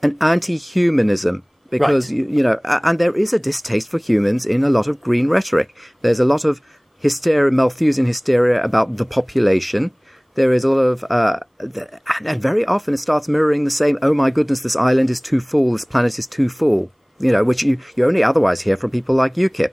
an anti-humanism because Right. you, you know, and there is a distaste for humans in a lot of green rhetoric. There's a lot of hysteria, Malthusian hysteria about the population. There is a lot of, uh, and, very often it starts mirroring the same. Oh my goodness, this island is too full. This planet is too full. You know, which you you only otherwise hear from people like UKIP.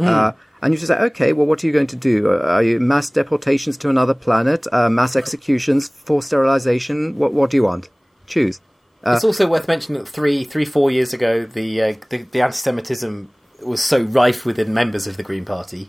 Uh, and you just say, okay, well, what are you going to do? Uh, Are you mass deportations to another planet, uh, mass executions, forced sterilization? What what do you want? Choose. it's also worth mentioning that three, three, four years ago, the uh, the, the anti-Semitism was so rife within members of the Green Party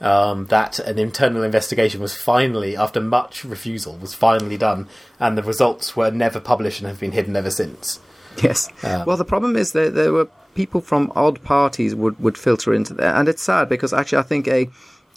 um, that an internal investigation was finally, after much refusal, was finally done, and the results were never published and have been hidden ever since. Yes. well, the problem is that there were people from odd parties would, would filter into there, and it's sad because actually I think a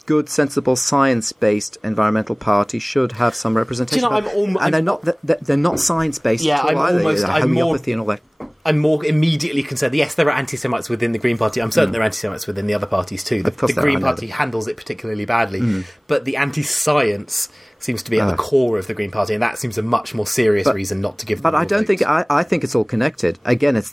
good, sensible, science-based environmental party should have some representation. Do you know, I'm almo- and they're not they're, they're not science-based. Yeah, I'm either. almost- Like I'm more- and all that. I'm more immediately concerned. Yes, there are anti-Semites within the Green Party. I'm certain mm. there are anti-Semites within the other parties too. The, the Green Party handles it particularly badly, mm. but the anti-science seems to be at the ah. core of the Green Party, and that seems a much more serious reason not to give. But them I don't think. I, I think it's all connected. Again, it's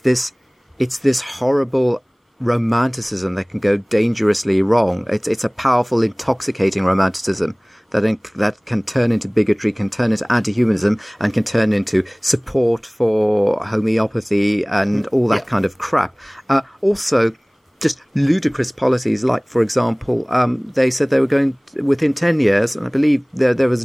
this it's this horrible romanticism that can go dangerously wrong. It's it's a powerful, intoxicating romanticism that in, that can turn into bigotry, can turn into anti-humanism, and can turn into support for homeopathy and all that Yeah. kind of crap. Uh, also. Just ludicrous policies, like for example, um, they said they were going within ten years, and I believe there there was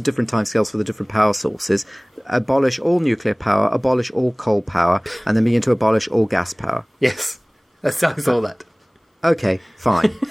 different timescales for the different power sources. Abolish all nuclear power, abolish all coal power, and then begin to abolish all gas power. Yes, I saw that. Okay, fine.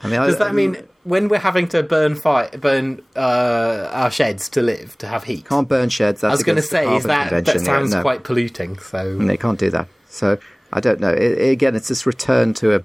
I mean, Does I, that mean when we're having to burn fire, burn uh, our sheds to live to have heat? can't burn sheds? That's I was going to say, is that that sounds no. quite polluting? So They can't do that. So I don't know. It, it- again, it's this return to a,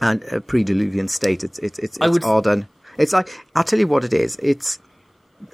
an, a pre-diluvian state. It's it's it's, it's would- odd and it's like I'll tell you what it is. It's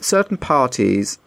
certain parties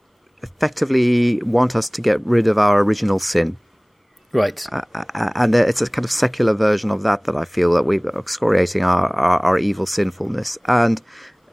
effectively want us to get rid of our original sin. right. uh, and uh, it's a kind of secular version of that that I feel that we're excoriating our, our, our evil sinfulness. And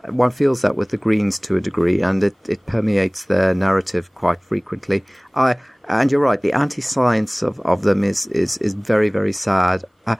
one feels that with the Greens to a degree, and it, it permeates their narrative quite frequently. I and you're right, the anti-science of, of them is, is, is very, very sad. Uh,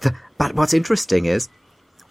the, but what's interesting is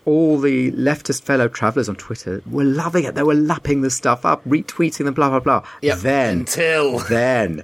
all the leftist fellow travellers on Twitter were loving it. They were lapping the stuff up, retweeting them, blah blah blah. Yep. Then Until then,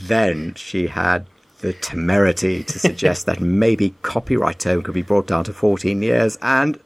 then she had the temerity to suggest that maybe copyright term could be brought down to 14 years, and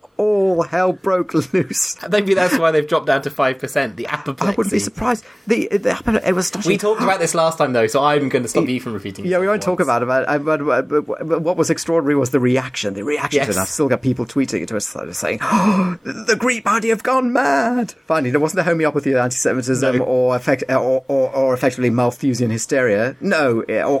all hell broke loose. maybe that's why they've dropped down to five percent. The apoplexy. I wouldn't be surprised. The, the, it was astonishing. We talked about this last time though, so I'm going to stop you from repeating. Yeah, we won't yourself talk about it, but, but, but, but, but what was extraordinary was the reaction. The reaction Yes. to it. I've still got people tweeting it to us saying, oh, the Green Party have gone mad. Finally, there wasn't the homeopathy of anti-Semitism No. or, effect, or, or, or effectively Malthusian hysteria. No, eh, or,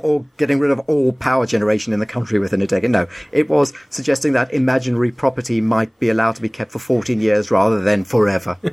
or getting rid of all power generation in the country within a decade. No, it was suggesting that imaginary property might be allowed to be kept for 14 years rather than forever.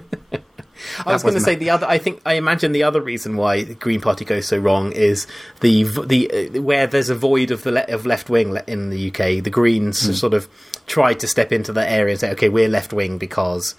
I was going to say the other. I think I imagine the other reason why the Green Party goes so wrong is the the uh, where there's a void of the le- of left wing le- in the UK. The Greens Hmm. sort of tried to step into that area and say, okay, we're left wing because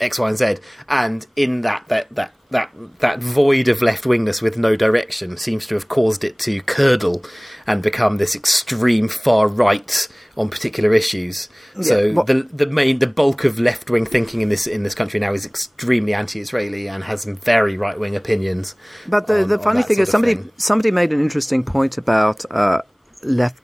X, Y, and Z. And in that that that that that void of left wingness with no direction seems to have caused it to curdle and become this extreme far right on particular issues. so well- the the main the bulk of left wing thinking in this in this country now is extremely anti-Israeli and has some very right wing opinions. But the, on- the funny thing is, somebody thing. somebody made an interesting point about uh, left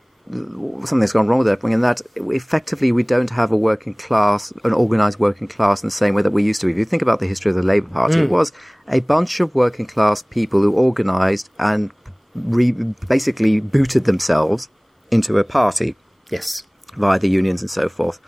something's gone wrong with upbringing, and that effectively we don't have a working class, an organised working class in the same way that we used to. If you think about the history of the Labour Party, Mm. it was a bunch of working class people who organised and re- basically booted themselves into a party Yes. via the unions and so forth.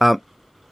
Um,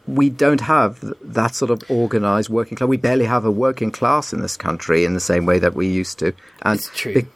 we don't have that sort of organised working class. We barely have a working class in this country in the same way that we used to. And It's true. be-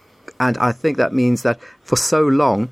and I think that means that for so long,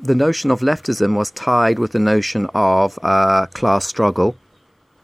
the notion of leftism was tied with the notion of uh, class struggle,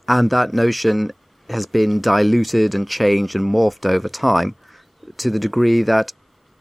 and that notion has been diluted and changed and morphed over time to the degree that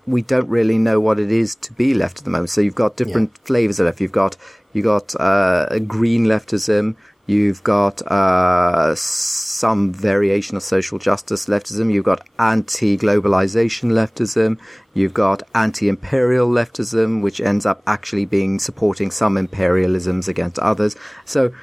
we don't really know what it is to be left at the moment. So you've got different flavors of left. You've got you got uh, a green leftism. You've got uh, some variation of social justice leftism. You've got anti-globalization leftism. You've got anti-imperial leftism, which ends up actually being supporting some imperialisms against others. So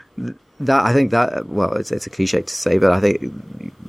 that I think that well, it's, it's a cliche to say, but I think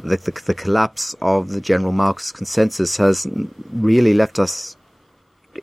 the, the, the collapse of the general Marxist consensus has really left us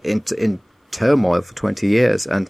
in in turmoil for twenty years, and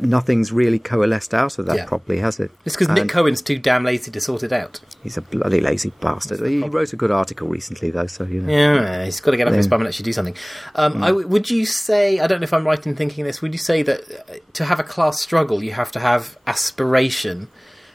nothing's really coalesced out of that Yeah. properly, has it? It's because Nick Cohen's too damn lazy to sort it out. he's a bloody lazy bastard. He wrote a good article recently, though, so you know. Yeah, he's got to get off his bum and actually do something. Um, Hmm. I would you say? I don't know if I'm right in thinking this. Would you say that uh, to have a class struggle, you have to have aspiration?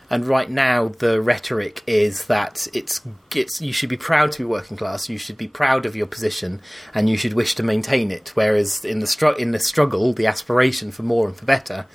And right now, the rhetoric is that it's it's you should be proud to be working class. You should be proud of your position, and you should wish to maintain it. Whereas in the stru- in the struggle, the aspiration for more and for better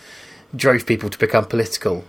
drove people to become political.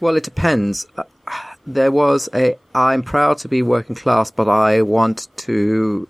Well, it depends. Uh, There was a. I'm proud to be working class, but I want to.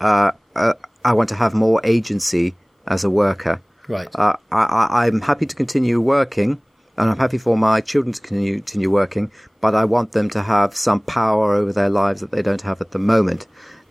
Uh, uh, I want to have more agency as a worker. Right. Uh, I, I, I'm happy to continue working, and I'm happy for my children to continue, working, but I want them to have some power over their lives that they don't have at the moment.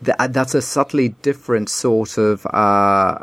Th- uh, that's a subtly different sort of uh,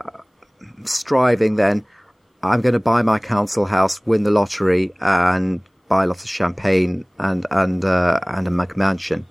striving than I'm going to buy my council house, win the lottery, and buy lots of champagne and and uh, and a McMansion.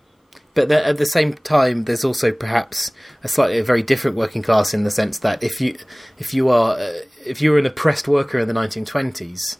But at the same time, there's also perhaps a slightly a very different working class in the sense that if you if you are uh, if you were an oppressed worker in the 1920s,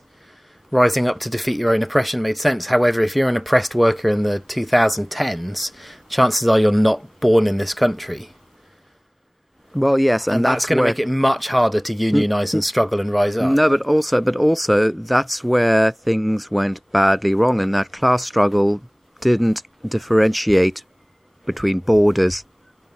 rising up to defeat your own oppression made sense. However, if you're an oppressed worker in the 2010s, chances are you're not born in this country, Well, yes, and, and that's, going to where- make it much harder to unionize and struggle and rise up. No, but also, but also, that's where things went badly wrong, and that class struggle didn't differentiate between borders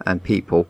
and people.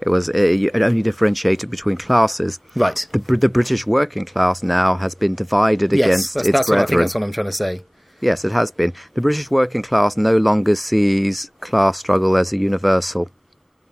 It was it only differentiated between classes. Right. The the British working class now has been divided Yes, against that's, its that's what I think. brethren. That's what I'm trying to say. Yes, it has been. The British working class no longer sees class struggle as a universal.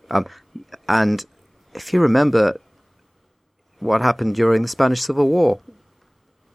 Um, and if you remember what happened during the Spanish Civil War,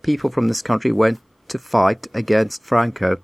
people from this country went to fight against Franco.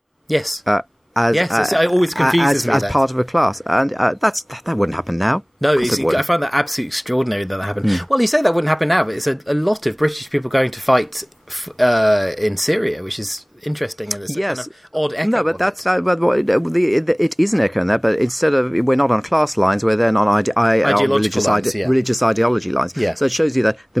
Yes. Uh, as, Yes, it's- it always uh, confuses as, me, as that. part of a class, and uh, that's that, that wouldn't happen now. No, Of course it's, it. I find that absolutely extraordinary that that happened. Hmm. Well, you say that wouldn't happen now, but it's a, a lot of British people going to fight f- uh, in Syria, which is interesting it's a Yes. kind of odd echo. No, but that's uh, but what, the, the, it is an echo in that. But instead of we're not on class lines, we're then on ide- I, on Ideological religious, lines, ide- yeah. religious ideology lines. Yeah. So it shows you that the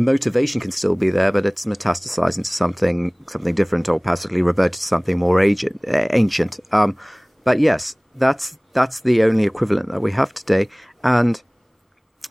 motivation can still be there, but it's metastasized into something something different, or possibly reverted to something more agent, uh, ancient. Um, but yes, that's that's the only equivalent that we have today, and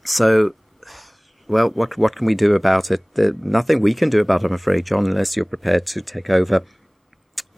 so. Well, what what can we do about it? There, nothing we can do about it, I'm afraid, John, unless you're prepared to take over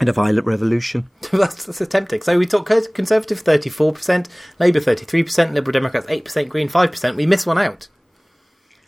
in a violent revolution. that's, that's tempting. So we talk Conservative 34%, Labour 33%, Liberal Democrats 8%, Green 5%. We miss one out.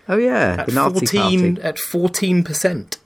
Oh yeah, At the Nazi 14, party. At 14%.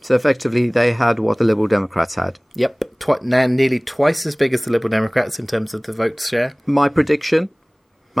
So effectively, they had what the Liberal Democrats had. Yep, twi- nearly twice as big as the Liberal Democrats in terms of the vote share. My prediction,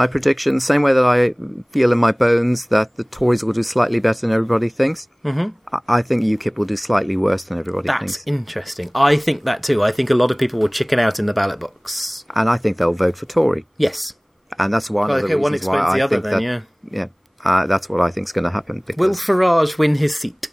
my prediction, same way that I feel in my bones that the Tories will do slightly better than everybody thinks. Mm-hmm. I, I think UKIP will do slightly worse than everybody That's thinks, That's interesting. I think that too. I think a lot of people will chicken out in the ballot box. and I think they'll vote for Tory, Yes. and that's one Well, of the okay, one reasons why explains the I other think then, that, yeah, uh, that's what I think is going to happen. Will Farage win his seat?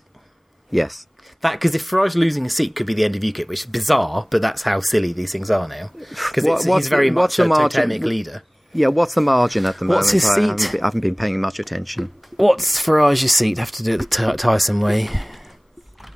yes, That because if Farage losing a seat could be the end of UKIP, which is bizarre, but that's how silly these things are now. Because What- he's very much a margin? totemic leader. Yeah, what's the margin at the moment? What's his I seat? haven't, been, I haven't been paying much attention. What's Farage's seat? I have to do it the Ty- Tyson way.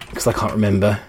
Because I can't remember.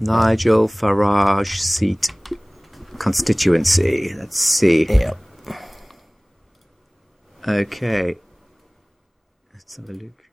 Nigel Farage seat constituency. Let's see. Yeah. Okay. Let's have a look.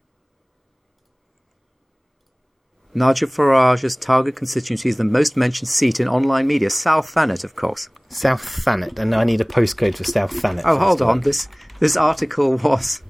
Nigel Farage's target constituency is the most mentioned seat in online media. South Thanet, of course. South Thanet, and I need a postcode for South Thanet. Oh, hold on. This this article was.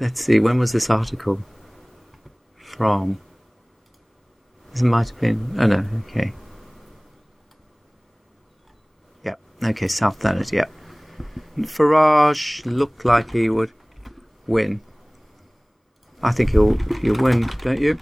Let's see. When was this article from? This might have been. Oh no. Okay. Yep. Okay. South Thanet. Yep. Farage looked like he would win. I think he'll he'll win, don't you?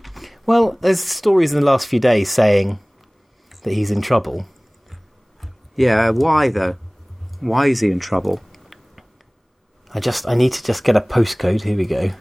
Well, there's stories in the last few days saying that he's in trouble. Yeah. Why though? Why is he in trouble? I just, I need to just get a postcode. Here we go.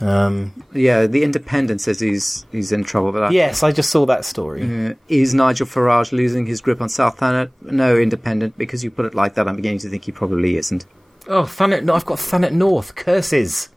Um, Yeah. The Independent says he's he's in trouble, but I, yes, I just saw that story. Uh, is Nigel Farage losing his grip on South Thanet? No, independent. Because you put it like that, I'm beginning to think he probably isn't. Oh, Thanet! No, I've got Thanet North. Curses,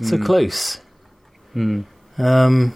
so close. Hmm. Um,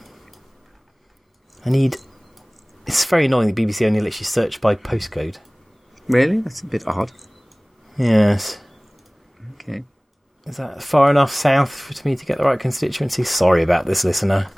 I need. It's very annoying. The BBC only lets you search by postcode. Really? That's a bit odd. Yes. Okay. Is that far enough south for me to get the right constituency? Sorry about this, listener.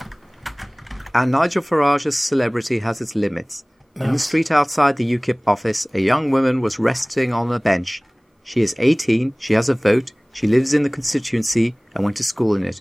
And Nigel Farage's celebrity has its limits. In the street outside the UKIP office, a young woman was resting on a bench. She is 18, she has a vote, she lives in the constituency and went to school in it.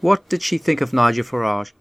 What did she think of Nigel Farage?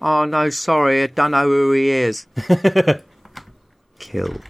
Oh no, sorry, I don't know who he is. Kill.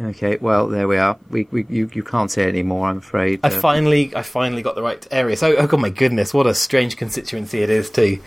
Okay, well there we are. We, we you, you can't say any more, I'm afraid. I Uh, finally, I finally got the right area. So, oh god, my goodness, what a strange constituency it is too.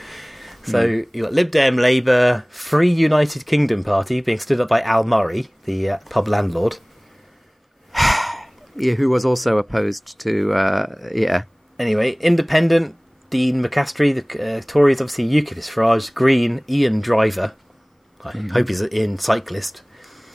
So you got Lib Dem, Labour, Free United Kingdom Party being stood up by Al Murray, the uh, pub landlord. Yeah, who was also opposed to uh, yeah. Anyway, Independent, Dean McCastree, the uh, Tories, obviously UKIP is Farage, Green, Ian Driver. I hope he's in cyclist.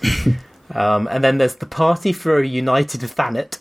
um, and then there's the Party for a United Thanet.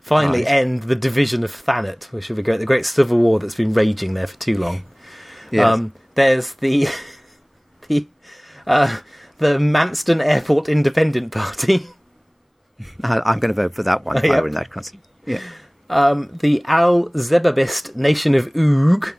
Finally, end the division of Thanet, which would be great. The great civil war that's been raging there for too long. Yes. Um, there's the the uh, the Manston Airport Independent Party. I, I'm going to vote for that one if Yep. I were in that concert. Yeah. Um, the Al Zebabist Nation of Oog,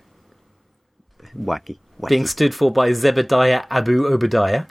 Wacky. Wacky. being stood for by Zebadiah Abu Obadiah.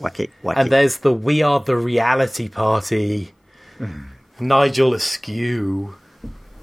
wacky. Wacky. And there's the We Are the Reality Party. Nigel Askew.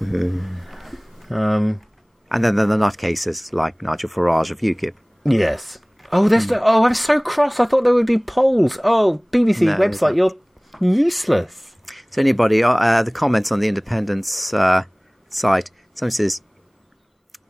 um, and then, then the nutcases like Nigel Farage of UKIP. yes. Oh, there's the, oh, I'm so cross. I thought there would be polls. Oh, BBC No. website, you're useless. So anybody, uh, uh, the comments on the Independence uh, site, someone says,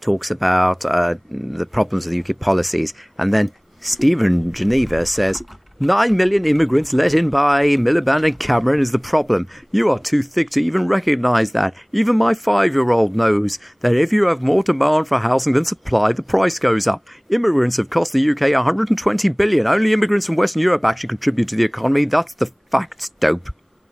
talks about uh, the problems with UK policies, and then Stephen Geneva says, Nine million immigrants let in by Miliband and Cameron is the problem. You are too thick to even recognise that. Even my five-year-old knows that if you have more demand for housing than supply, the price goes up. Immigrants have cost the UK 120 billion. Only immigrants from Western Europe actually contribute to the economy. That's the facts, dope.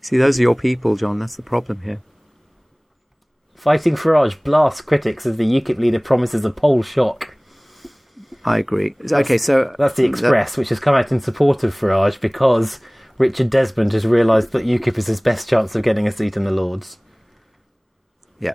See, those are your people, John. That's the problem here. Fighting Farage blasts critics as the UKIP leader promises a poll shock. I agree. Okay, so That's the Express, which has come out in support of Farage because Richard Desmond has realised that UKIP is his best chance of getting a seat in the Lords. Yeah.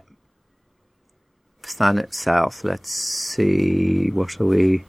Thanet South. Let's see. What are we?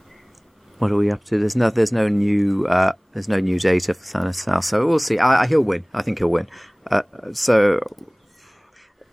What are we up to? There's no. There's no new. Uh, there's no new data for Thanet South. So we'll see. I, I, he'll win. I think he'll win. Uh, so,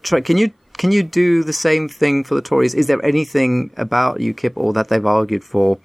try, can you can you do the same thing for the Tories? Is there anything about UKIP or that they've argued for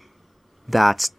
that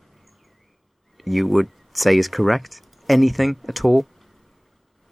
you would say is correct? Anything at all?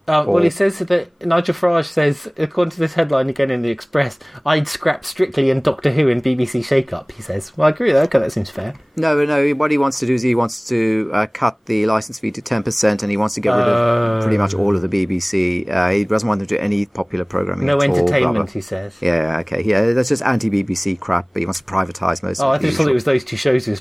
Uh, well, he says that Nigel Farage says, according to this headline again in the Express, I'd scrap Strictly and Doctor Who and BBC Shake Up. He says, "Well, I agree with that. Okay, that seems fair." No, no. What he wants to do is he wants to uh, cut the license fee to ten percent, and he wants to get rid of pretty much all of the BBC. Uh, he doesn't want them to do any popular programming. No at all, blah, blah. entertainment, he says. Yeah, yeah, okay. Yeah, that's just anti-BBC crap. But he wants to privatise most. Oh, of I the just thought it was those two shows he was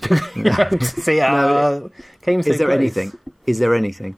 picking around see. Uh, came Is there close. anything? Is there anything?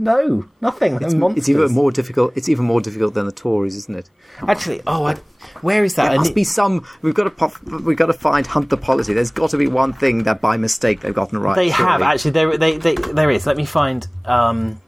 No, nothing. It's, monsters. it's even more difficult. It's even more difficult than the Tories, isn't it? Actually, oh, I, where is that? There I must ne- be some. We've got to pop, we've got to find hunt the policy. There's got to be one thing that by mistake they've gotten right. they have actually. There, they, they, there is. Let me find um,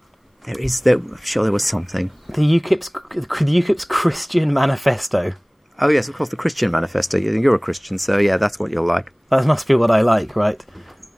There is. There, I'm sure there was something. the UKIP's the UKIP's Christian Manifesto. Oh yes, of course, the Christian Manifesto. You- You're a Christian, so yeah, that's what you'll like. That must be what I like, right?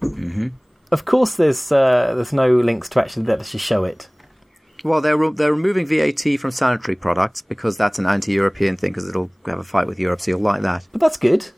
Mm-hmm. Of course, there's uh, there's no links to actually let us show it. Well, they're re- they're removing VAT from sanitary products because that's an anti-European thing because it'll have a fight with Europe. So you'll like that. But that's good.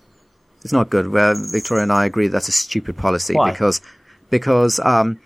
It's not good. Well, Victoria and I agree that's a stupid policy Why? because because um,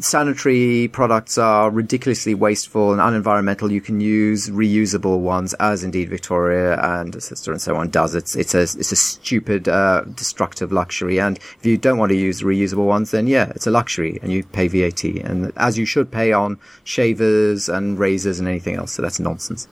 sanitary products are ridiculously wasteful and unenvironmental. You can use reusable ones, as indeed Victoria and sister and so on does. It's it's a it's a stupid, uh, destructive luxury. And if you don't want to use reusable ones, then yeah, it's a luxury, and you pay VAT, and as you should pay on shavers and razors and anything else. So that's nonsense.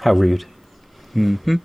How rude. Mm-hmm.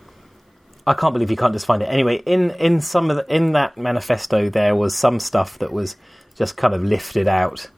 I can't believe you can't just find it. Anyway, in in some of the, in that manifesto, there was some stuff that was just kind of lifted out.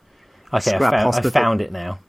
Okay, I found, I found it now.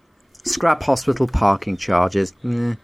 Scrap hospital parking charges. Mm,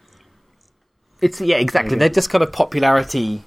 It's yeah, exactly. They're just kind of popularity.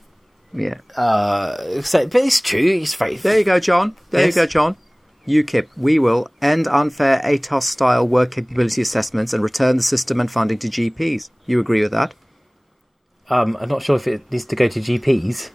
yeah. Uh, so, but it's true. It's very. There you go, John. There Yes. you go, John. UKIP, we will end unfair ATOS style work capability assessments and return the system and funding to GPs. You agree with that? Um, I'm not sure if it needs to go to GPs.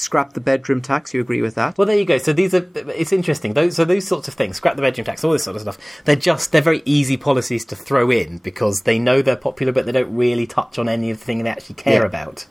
Scrap the bedroom tax. You agree with that? Well, there you go. So these are. It's interesting. Those so those sorts of things. Scrap the bedroom tax. All this sort of stuff. They're just they're very easy policies to throw in because they know they're popular, but they don't really touch on any of the thing they actually care Yeah. about.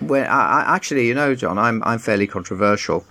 Well, I, I, actually, you know, John, I'm I'm fairly controversial.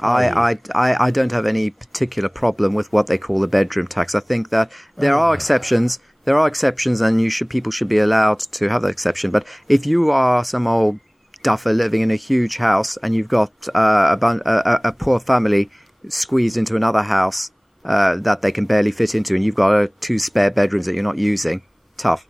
I, oh, I, I, I don't have any particular problem with what they call the bedroom tax. I think that there are oh. exceptions. There are exceptions, and you should people should be allowed to have that exception. But if you are some old duffer living in a huge house and you've got uh, a, bun- a, a poor family squeezed into another house uh, that they can barely fit into, and you've got uh, two spare bedrooms that you're not using, tough.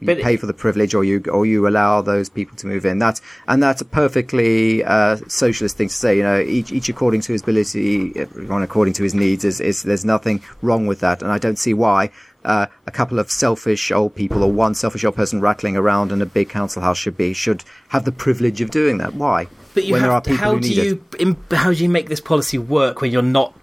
You But- pay for the privilege, or you or you allow those people to move in. That's and that's a perfectly uh, socialist thing to say. You know, each each according to his ability, everyone according to his needs. Is, is there's nothing wrong with that, and I don't see why uh, a couple of selfish old people or one selfish old person rattling around in a big council house should be should have the privilege of doing that. Why? But you when there are have. people How who do need it. you im- how do you make this policy work when you're not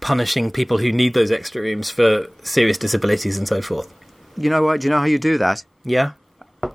punishing people who need those extra rooms for serious disabilities and so forth? You know what? Do you know how you do that? Yeah.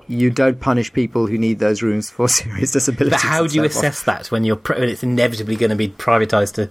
You don't punish people who need those rooms for serious disabilities. But how do you so forth. assess that when you're when it's inevitably going to be privatised to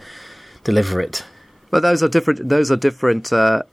deliver it? But those are different. Those are different. Uh,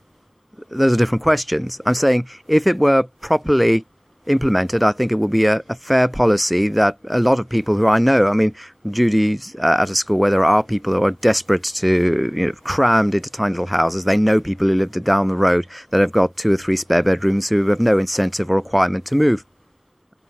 those are different questions. I'm saying if it were properly implemented, I think it would be a, a fair policy that a lot of people who I know, I mean, Judy's uh, at a school where there are people who are desperate to, you know, crammed into tiny little houses. They know people who live down the road that have got two or three spare bedrooms who have no incentive or requirement to move.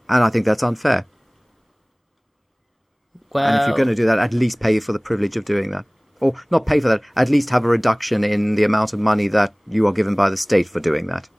And I think that's unfair. Well, And if you're going to do that, at least pay for the privilege of doing that. Or not pay for that, at least have a reduction in the amount of money that you are given by the state for doing that.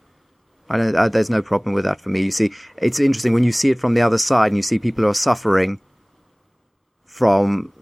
I don't, uh, there's no problem with that for me. You see, it's interesting when you see it from the other side and you see people who are suffering from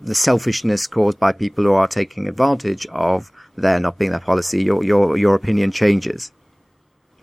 the selfishness caused by people who are taking advantage of there not being that policy, your, your, your opinion changes.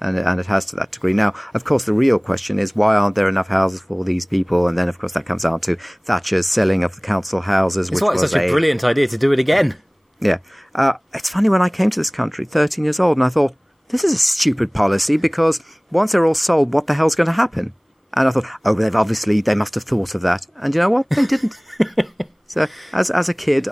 And, and it has to that degree. Now, of course, the real question is why aren't there enough houses for these people? And then, of course, that comes down to Thatcher's selling of the council houses, it's which was such a a brilliant idea to do it again. yeah. Uh, it's funny when I came to this country, 13 years old, and I thought, this is a stupid policy because once they're all sold, what the hell's going to happen? And I thought, oh, they've obviously, they must have thought of that. And you know what? They didn't. so, as, as a kid, uh,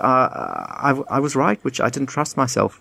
I, I was right, which I didn't trust myself.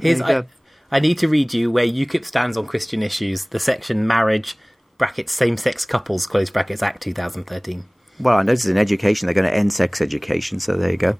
Here's I. I need to read you where UKIP stands on Christian issues. The section marriage brackets same sex couples close brackets Act 2013. Well, I noticed in education, they're going to end sex education, so there you go.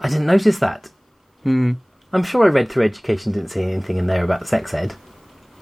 I didn't notice that. I'm sure I read through education, didn't see anything in there about sex ed.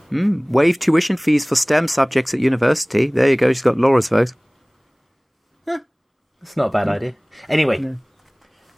Hmm. Waive tuition fees for STEM subjects at university. There you go. She's got Laura's vote. That's not a bad idea. Anyway,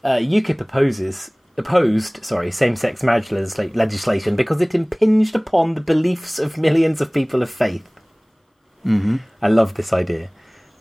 uh, UKIP opposes opposed, sorry, same-sex marriage legislation because it impinged upon the beliefs of millions of people of faith. Mm-hmm. I love this idea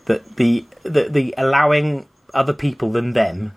that the, the the allowing other people than them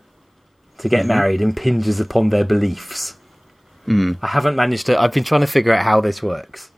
to get married impinges upon their beliefs. Mm. I haven't managed to. I've been trying to figure out how this works.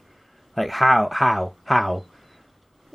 Like how how how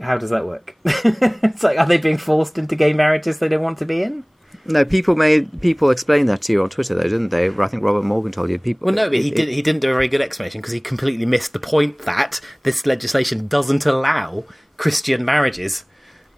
how does that work? it's like are they being forced into gay marriages they don't want to be in? No, people made people explained that to you on Twitter, though, didn't they? I think Robert Morgan told you. People. Well, no, but he it- did. He didn't do a very good explanation because he completely missed the point that this legislation doesn't allow Christian marriages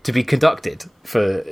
to be conducted for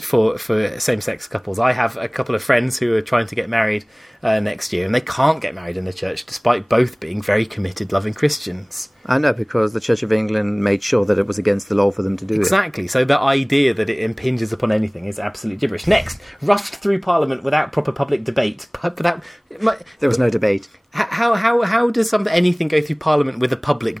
for for same sex couples. I have a couple of friends who are trying to get married uh, next year, and they can't get married in the church despite both being very committed, loving Christians. I know because the Church of England made sure that it was against the law for them to do it. Exactly. So the idea that it impinges upon anything is absolute gibberish. Next, rushed through Parliament without proper public debate. Without my, There was no debate. How how how does something anything go through Parliament with a public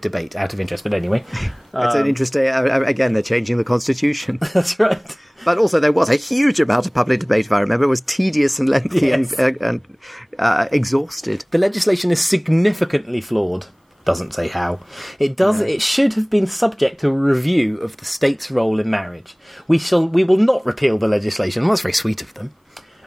debate? Out of interest, but anyway, It's an interesting. Uh, again, they're changing the constitution, that's right. but also there was a huge amount of public debate. If I remember, it was tedious and lengthy Yes. and, uh, and uh, exhausted. The legislation is significantly flawed. Doesn't say how. It does. It should have been subject to a review of the state's role in marriage. We shall. We will not repeal the legislation. Well, that's very sweet of them,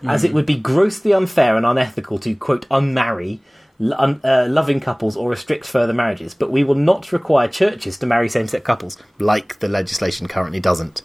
as it would be grossly unfair and unethical to quote unmarry. Un, uh, loving couples or restrict further marriages, but we will not require churches to marry same-sex couples, like the legislation currently doesn't.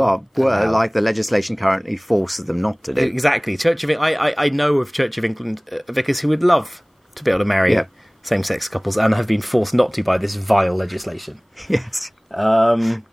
Well, were uh, like the legislation currently forces them not to do. Exactly. Church of I, I I know of Church of England uh, vicars who would love to be able to marry Yeah. same-sex couples and have been forced not to by this vile legislation. Yes. Um,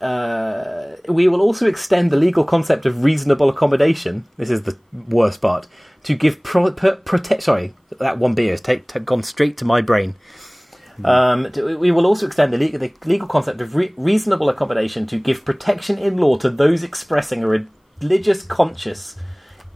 uh, we will also extend the legal concept of reasonable accommodation. This is the worst part to give pro- per- protect. Sorry, that one beer has take, take, gone straight to my brain. Um, to- we will also extend the, le- the legal concept of re- reasonable accommodation to give protection in law to those expressing a religious conscience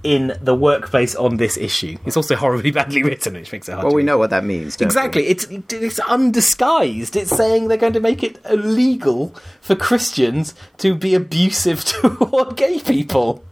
in the workplace on this issue. It's also horribly badly written, which makes it hard. Well, we read. know what that means. Don't Exactly. It's it's undisguised. It's saying they're going to make it illegal for Christians to be abusive toward gay people.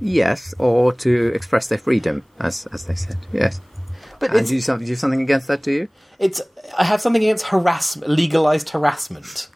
Yes, or to express their freedom, as as they said. Yes. But And do you, do you have something against that? Do you? It's I have something against harassment, legalized harassment.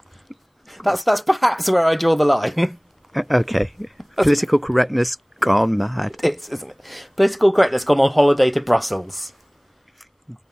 That's that's perhaps where I draw the line. Uh, Okay. Political correctness gone mad. It's isn't it? Political correctness gone on holiday to Brussels.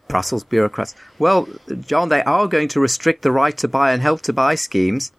Brussels bureaucrats. Well, John, they are going to restrict the right to buy and help to buy schemes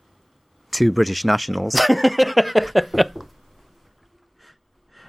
to British nationals.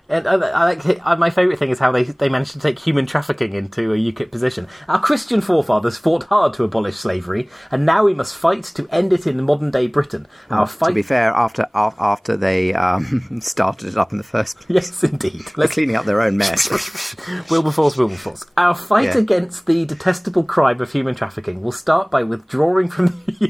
And I, I like uh, my favourite thing is how they they managed to take human trafficking into a UKIP position. Our Christian forefathers fought hard to abolish slavery, and now we must fight to end it in modern day Britain. Our to fight, be fair, after after they um, started it up in the first place, yes, indeed. they're Let's cleaning up their own mess. Wilberforce, Wilberforce. Our fight Yeah. against the detestable crime of human trafficking will start by withdrawing from the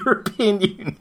European Union.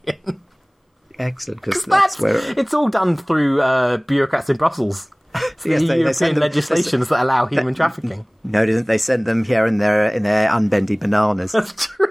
Excellent, because That's, that's where. it's all done through uh, bureaucrats in Brussels. Yes, the they- they European send them- legislations that allow human trafficking. No, didn't they send them here in their in their unbendy bananas? That's true.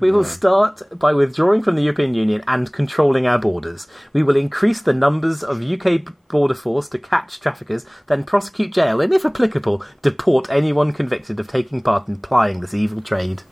We will start by withdrawing from the European Union and controlling our borders. We will increase the numbers of UK border force to catch traffickers, then prosecute jail, and if applicable, deport anyone convicted of taking part in plying this evil trade.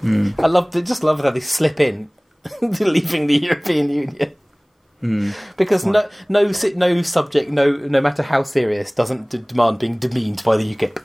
Hmm. I love, just love how they slip in to leaving the European Union. Because no, no, no subject, no, no matter how serious, doesn't d- demand being demeaned by the UKIP.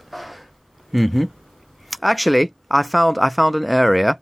Actually, I found I found an area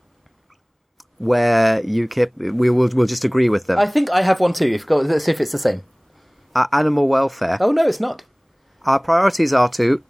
where UKIP we will we'll just agree with them. I think I have one too. If go, let's see if it's the same. Uh, animal welfare. Oh no, it's not. Our priorities are to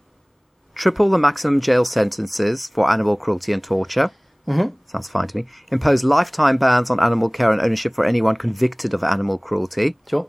triple the maximum jail sentences for animal cruelty and torture. Mm-hmm. Sounds fine to me. Impose lifetime bans on animal care and ownership for anyone convicted of animal cruelty. Sure.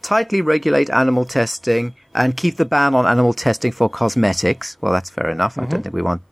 Tightly regulate animal testing and keep the ban on animal testing for cosmetics. Well, that's fair enough. I don't think we want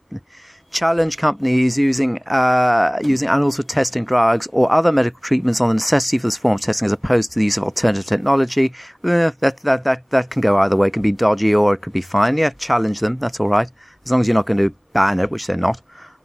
challenge companies using uh, using animals for testing drugs or other medical treatments on the necessity for this form of testing as opposed to the use of alternative technology. Eh, that that that that can go either way. It can be dodgy or it could be fine. Yeah, challenge them. That's all right as long as you're not going to ban it, which they're not.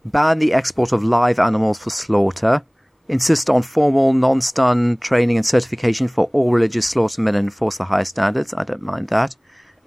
Ban the export of live animals for slaughter. Insist on formal non-stun training and certification for all religious slaughtermen and enforce the highest standards. I don't mind that,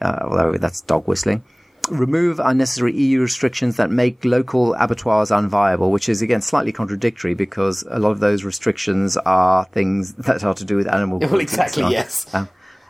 uh, although that's dog whistling remove unnecessary EU restrictions that make local abattoirs unviable, which is again slightly contradictory because a lot of those restrictions are things that are to do with animal. Well, exactly, yes. Um,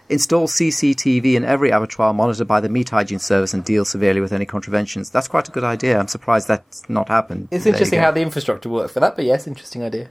install CCTV in every abattoir monitored by the meat hygiene service and deal severely with any contraventions. That's quite a good idea. I'm surprised that's not happened. It's interesting how the infrastructure works for that, but yes, interesting idea.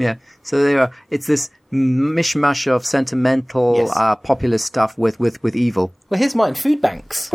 Yeah. So there are, it's this mishmash of sentimental, yes. uh, populist stuff with, with, with evil. Well, here's mine food banks.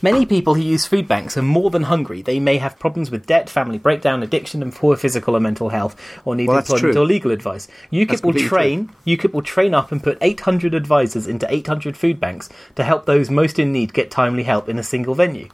Many people who use food banks are more than hungry. They may have problems with debt, family breakdown, addiction, and poor physical or mental health, or need well, employment true. or legal advice. UKIP will train. True. UKIP will train up and put 800 advisors into 800 food banks to help those most in need get timely help in a single venue.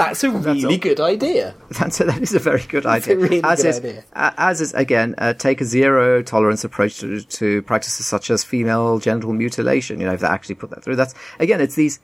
That's a really That's good idea. That's a, that is a very good idea. Really as good is, idea. As is again, uh, take a zero tolerance approach to, to practices such as female genital mutilation. You know, if they actually put that through, that's again, it's these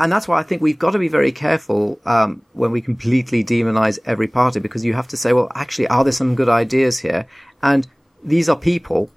and that's why I think we've got to be very careful um, when we completely demonize every party because you have to say, well, actually, are there some good ideas here? And these are people,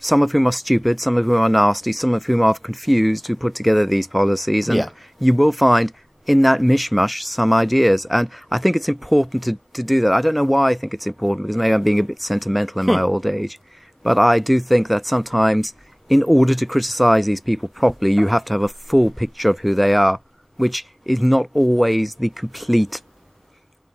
some of whom are stupid, some of whom are nasty, some of whom are confused, who put together these policies, and yeah. you will find in that mishmash some ideas. And I think it's important to, to do that. I don't know why I think it's important because maybe I'm being a bit sentimental in my hmm. old age, but I do think that sometimes in order to criticize these people properly, you have to have a full picture of who they are, which is not always the complete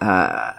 uh,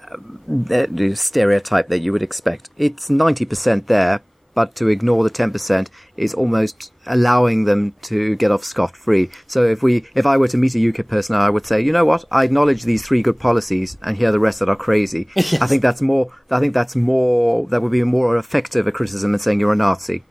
stereotype that you would expect. It's 90% there, but to ignore the 10% is almost allowing them to get off scot free. So if we, if I were to meet a UKIP person, I would say, you know what? I acknowledge these three good policies and here are the rest that are crazy. yes. I think that's more, I think that's more, that would be more effective a criticism than saying you're a Nazi.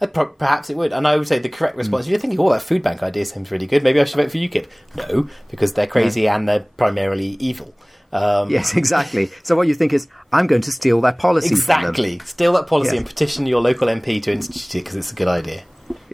Uh, perhaps it would, and I would say the correct response. Mm. If you're thinking, "Oh, that food bank idea seems really good. Maybe I should vote for UKIP." No, because they're crazy yeah. and they're primarily evil. Um, yes, exactly. So what you think is, I'm going to steal their policy. Exactly, steal that policy yes. and petition your local MP to institute it because it's a good idea.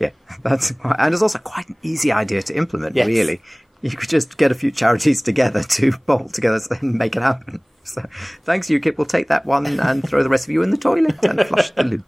Yeah, that's and it's also quite an easy idea to implement. Yes. Really, you could just get a few charities together to bolt together and make it happen. So, thanks, UKIP. We'll take that one and throw the rest of you in the toilet and flush the loo.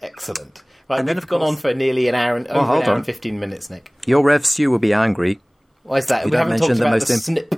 Excellent. Right, and then we've gone on for nearly an hour and over an hour on. and fifteen minutes, Nick. Your Rev Stu will be angry. Why is that? We, we haven't talked about the, snip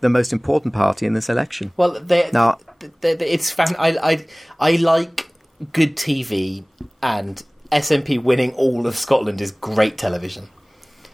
the most important party in this election. Well, they, now they, they, it's fan- I, I I like good TV, and SNP winning all of Scotland is great television.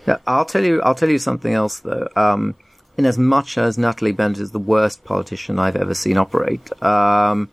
Yeah, I'll tell you. I'll tell you something else though. Um, in as much as Natalie Bennett is the worst politician I've ever seen operate, um,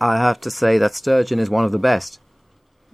I have to say that Sturgeon is one of the best.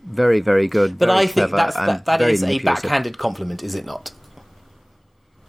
Very, very good. But very I think that's, that, that is a backhanded compliment, is it not?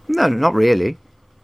No, not really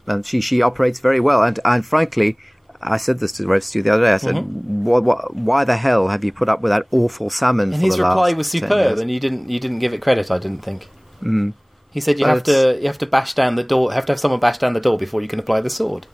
and she she operates very well. And and frankly, I said this to Rev Stu the other day. I said, mm-hmm. what, what, "Why the hell have you put up with that awful Salmond?" And his reply was superb, and you didn't you didn't give it credit. I didn't think. Mm. He said you but have to you have to bash down the door. Have to have someone bash down the door before you can apply the sword.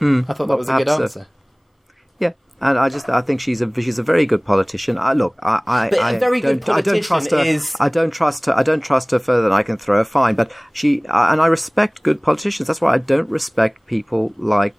Mm. I thought that was a good answer. And I just I think she's a she's a very good politician. I look, I I, but a very good politician I don't trust her. Is... I don't trust her. I don't trust her further than I can throw a fine. But she and I respect good politicians. That's why I don't respect people like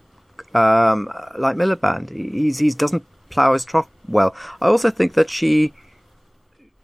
um, like Miliband. He's he doesn't plough his trough well. I also think that she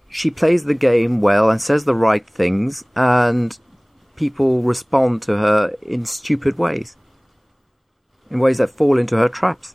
she plays the game well and says the right things, and people respond to her in stupid ways, in ways that fall into her traps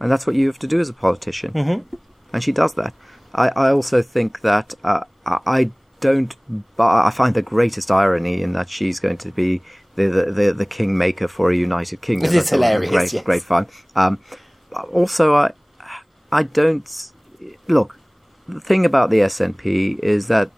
and that's what you have to do as a politician. Mm-hmm. And she does that. I, I also think that uh, I don't. I find the greatest irony in that she's going to be the the, the, the kingmaker for a united kingdom. It is hilarious. Great, yes. great fun. Um, also, I I don't look. The thing about the SNP is that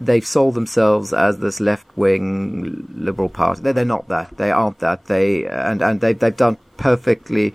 they've sold themselves as this left wing liberal party. They're, they're not that. They aren't that. They and and they've they've done perfectly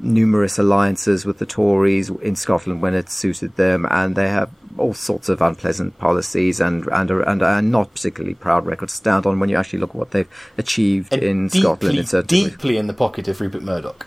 numerous alliances with the Tories in Scotland when it suited them, and they have all sorts of unpleasant policies and and a, and a not particularly proud record to stand on when you actually look at what they've achieved And in deeply, Scotland. It's deeply in the pocket of Rupert Murdoch.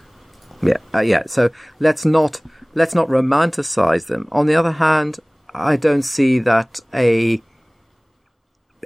yeah, uh, yeah. So let's not let's not romanticize them. On the other hand, I don't see that a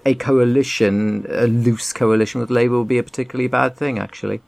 a coalition, a loose coalition with Labour would be a particularly bad thing. Actually,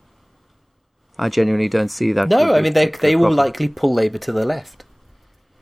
I genuinely don't see that. No, I mean they they will problem. likely pull Labour to the left.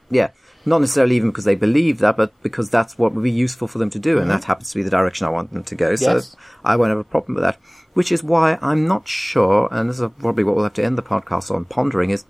Yeah, not necessarily even because they believe that, but because that's what would be useful for them to do, and that happens to be the direction I want them to go. So Mm-hmm. Yes. I won't have a problem with that. Which is why I'm not sure, and this is probably what we'll have to end the podcast on pondering is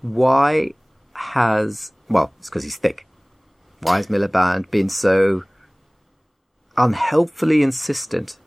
why has well, it's because he's thick. Why has Miliband been so unhelpfully insistent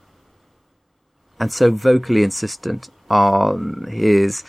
and so vocally insistent on his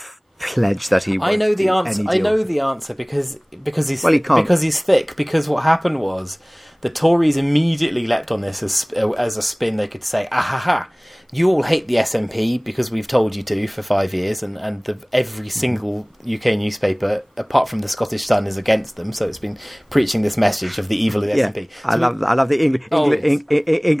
pledge that he? I know the answer. I know the answer because because he's Well, he can't. because he's thick. Because what happened was the Tories immediately leapt on this as as a spin. They could say, "Ah ha ha, you all hate the SNP because we've told you to for five years, and and the, every single UK newspaper, apart from the Scottish Sun, is against them. So it's been preaching this message of the evil of the Yeah, SNP. I love I love the Engli- Oh, Engli- Eng- Eng-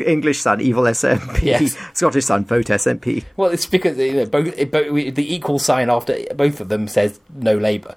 English Sun, evil SNP, Yes. Scottish Sun, vote SNP. Well, it's because you know, both, it- both the equal sign after both of them says no Labour.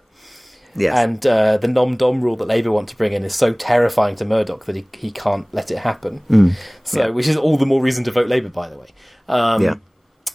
Yes, And uh, the non dom rule that Labour want to bring in is so terrifying to Murdoch that he, he can't let it happen. So, Yeah. which is all the more reason to vote Labour, by the way. Um, yeah.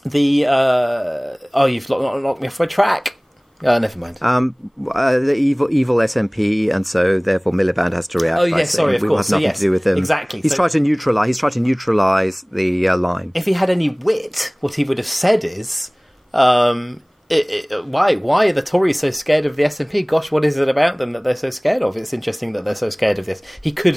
The uh, oh, you've locked, knocked me off my track. Uh, never mind. Um, uh, the evil evil SNP, and so therefore Miliband has to react. Oh, yes, sorry, of we course. have So, nothing yes, to do with him. exactly. He's So- tried to neutralize. He's tried to neutralize the uh, line. if he had any wit, what he would have said is, um, it, it, "Why? Why are the Tories so scared of the SNP? Gosh, what is it about them that they're so scared of? It's interesting that they're so scared of this." He could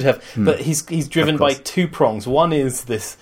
have, but he's he's driven by Hmm. two prongs. One is this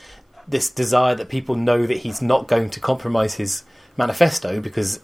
this desire that people know that he's not going to compromise his manifesto because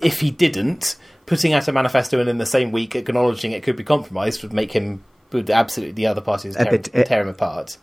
if he didn't, putting out a manifesto and in the same week acknowledging it could be compromised would make him would absolutely the other parties tear, bit- tear him apart.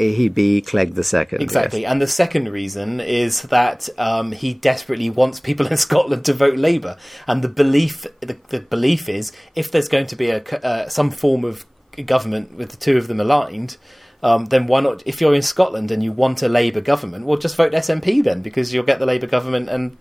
He'd be Clegg the second. Exactly. yes. And the second reason is that um, he desperately wants people in Scotland to vote Labour. And the belief, the, the belief is, if there's going to be a, uh, some form of government with the two of them aligned, um, then why not? If you're in Scotland and you want a Labour government, well, just vote SNP then, because you'll get the Labour government and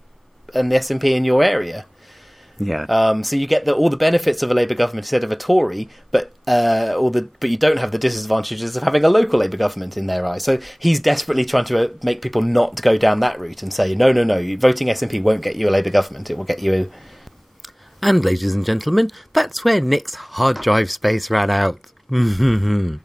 and the SNP in your area. Yeah. Um, so you get the, all the benefits of a Labour government instead of a Tory, but uh, all the but you don't have the disadvantages of having a local Labour government in their eyes. So he's desperately trying to uh, make people not go down that route and say, no, no, no, voting SNP won't get you a Labour government. It will get you. A... And ladies and gentlemen, that's where Nick's hard drive space ran out.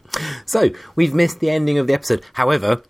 so, we've missed the ending of the episode. However,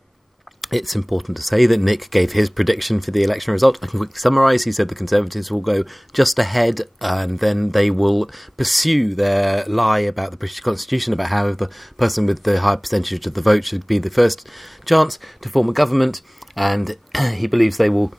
it's important to say that Nick gave his prediction for the election result. I can quickly summarise. He said the Conservatives will go just ahead and then they will pursue their lie about the British Constitution, about how the person with the high percentage of the vote should be the first chance to form a government. And he believes they will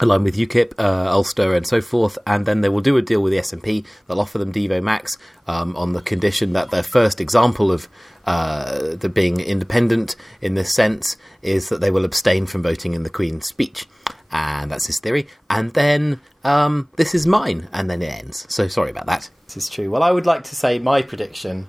align with UKIP, uh, Ulster, and so forth, and then they will do a deal with the SNP. They'll offer them Devo Max um, on the condition that their first example of uh, the being independent in this sense is that they will abstain from voting in the Queen's speech. And that's his theory. And then um, this is mine, and then it ends. So sorry about that. This is true. Well, I would like to say my prediction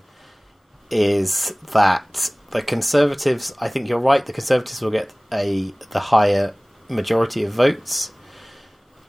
is that the Conservatives. I think you're right. The Conservatives will get a the higher majority of votes.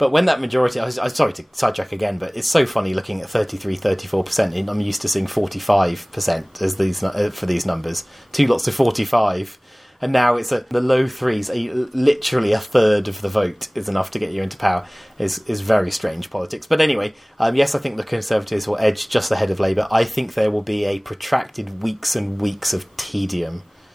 But when that majority, I was, I'm sorry to sidetrack again, but it's so funny looking at 33, 34%. I'm used to seeing 45% as these uh, for these numbers. Two lots of 45. And now it's at the low threes. A, literally a third of the vote is enough to get you into power. Is is very strange politics. But anyway, um, yes, I think the Conservatives will edge just ahead of Labour. I think there will be a protracted weeks and weeks of tedium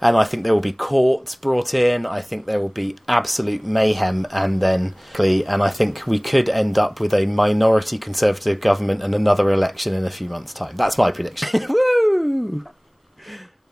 and I think there will be courts brought in. I think there will be absolute mayhem, and then, and I think we could end up with a minority Conservative government and another election in a few months' time. That's my prediction. Woo!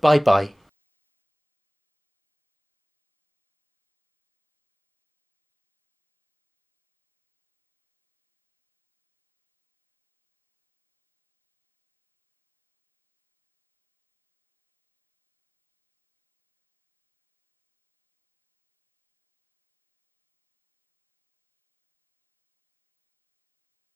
Bye bye.